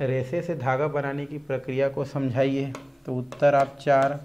रेसे से धागा बनाने की प्रक्रिया को समझाइए। तो उत्तर आप चार,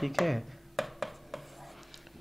ठीक है?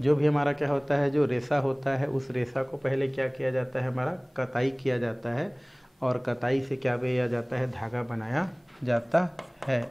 जो भी हमारा क्या होता है, जो रेसा होता है, उस रेसा को पहले क्या किया जाता है, हमारा कताई किया जाता है और कताई से क्या किया जाता है, धागा बनाया जाता है।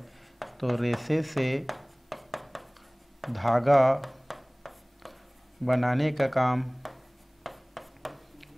तो रेसे से धागा बनाने का काम,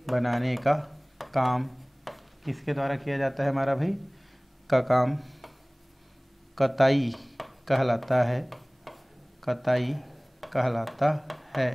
बनाने का काम, किसके द्वारा किया जाता है हमारा भाई? का काम कताई कहलाता है, कताई कहलाता है,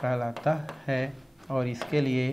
कहलाता है और इसके लिए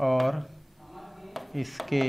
और इसके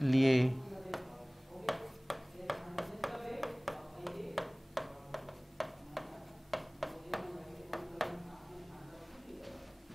लिए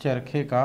चरखे का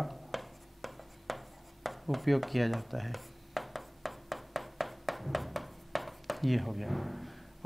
उपयोग किया जाता है। ये हो गया।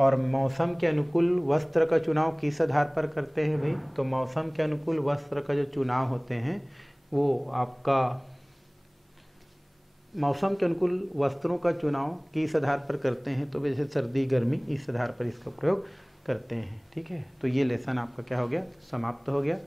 और मौसम के अनुकूल वस्त्र का चुनाव किस आधार पर करते हैं भाई? तो मौसम के अनुकूल वस्त्र का जो चुनाव होते हैं, वो आपका मौसम के अनुकूल वस्त्रों का चुनाव किस आधार पर करते हैं? तो जैसे सर्दी, गर्मी, इस आधार पर इसका प्रयोग करते हैं, ठीक है? तो ये लेसन आपका क्या हो गया? समाप्त हो गया।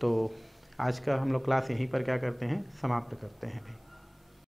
तो आज का हम लोग क्लास यहीं पर क्या करते हैं? समाप्त करते हैं भाई।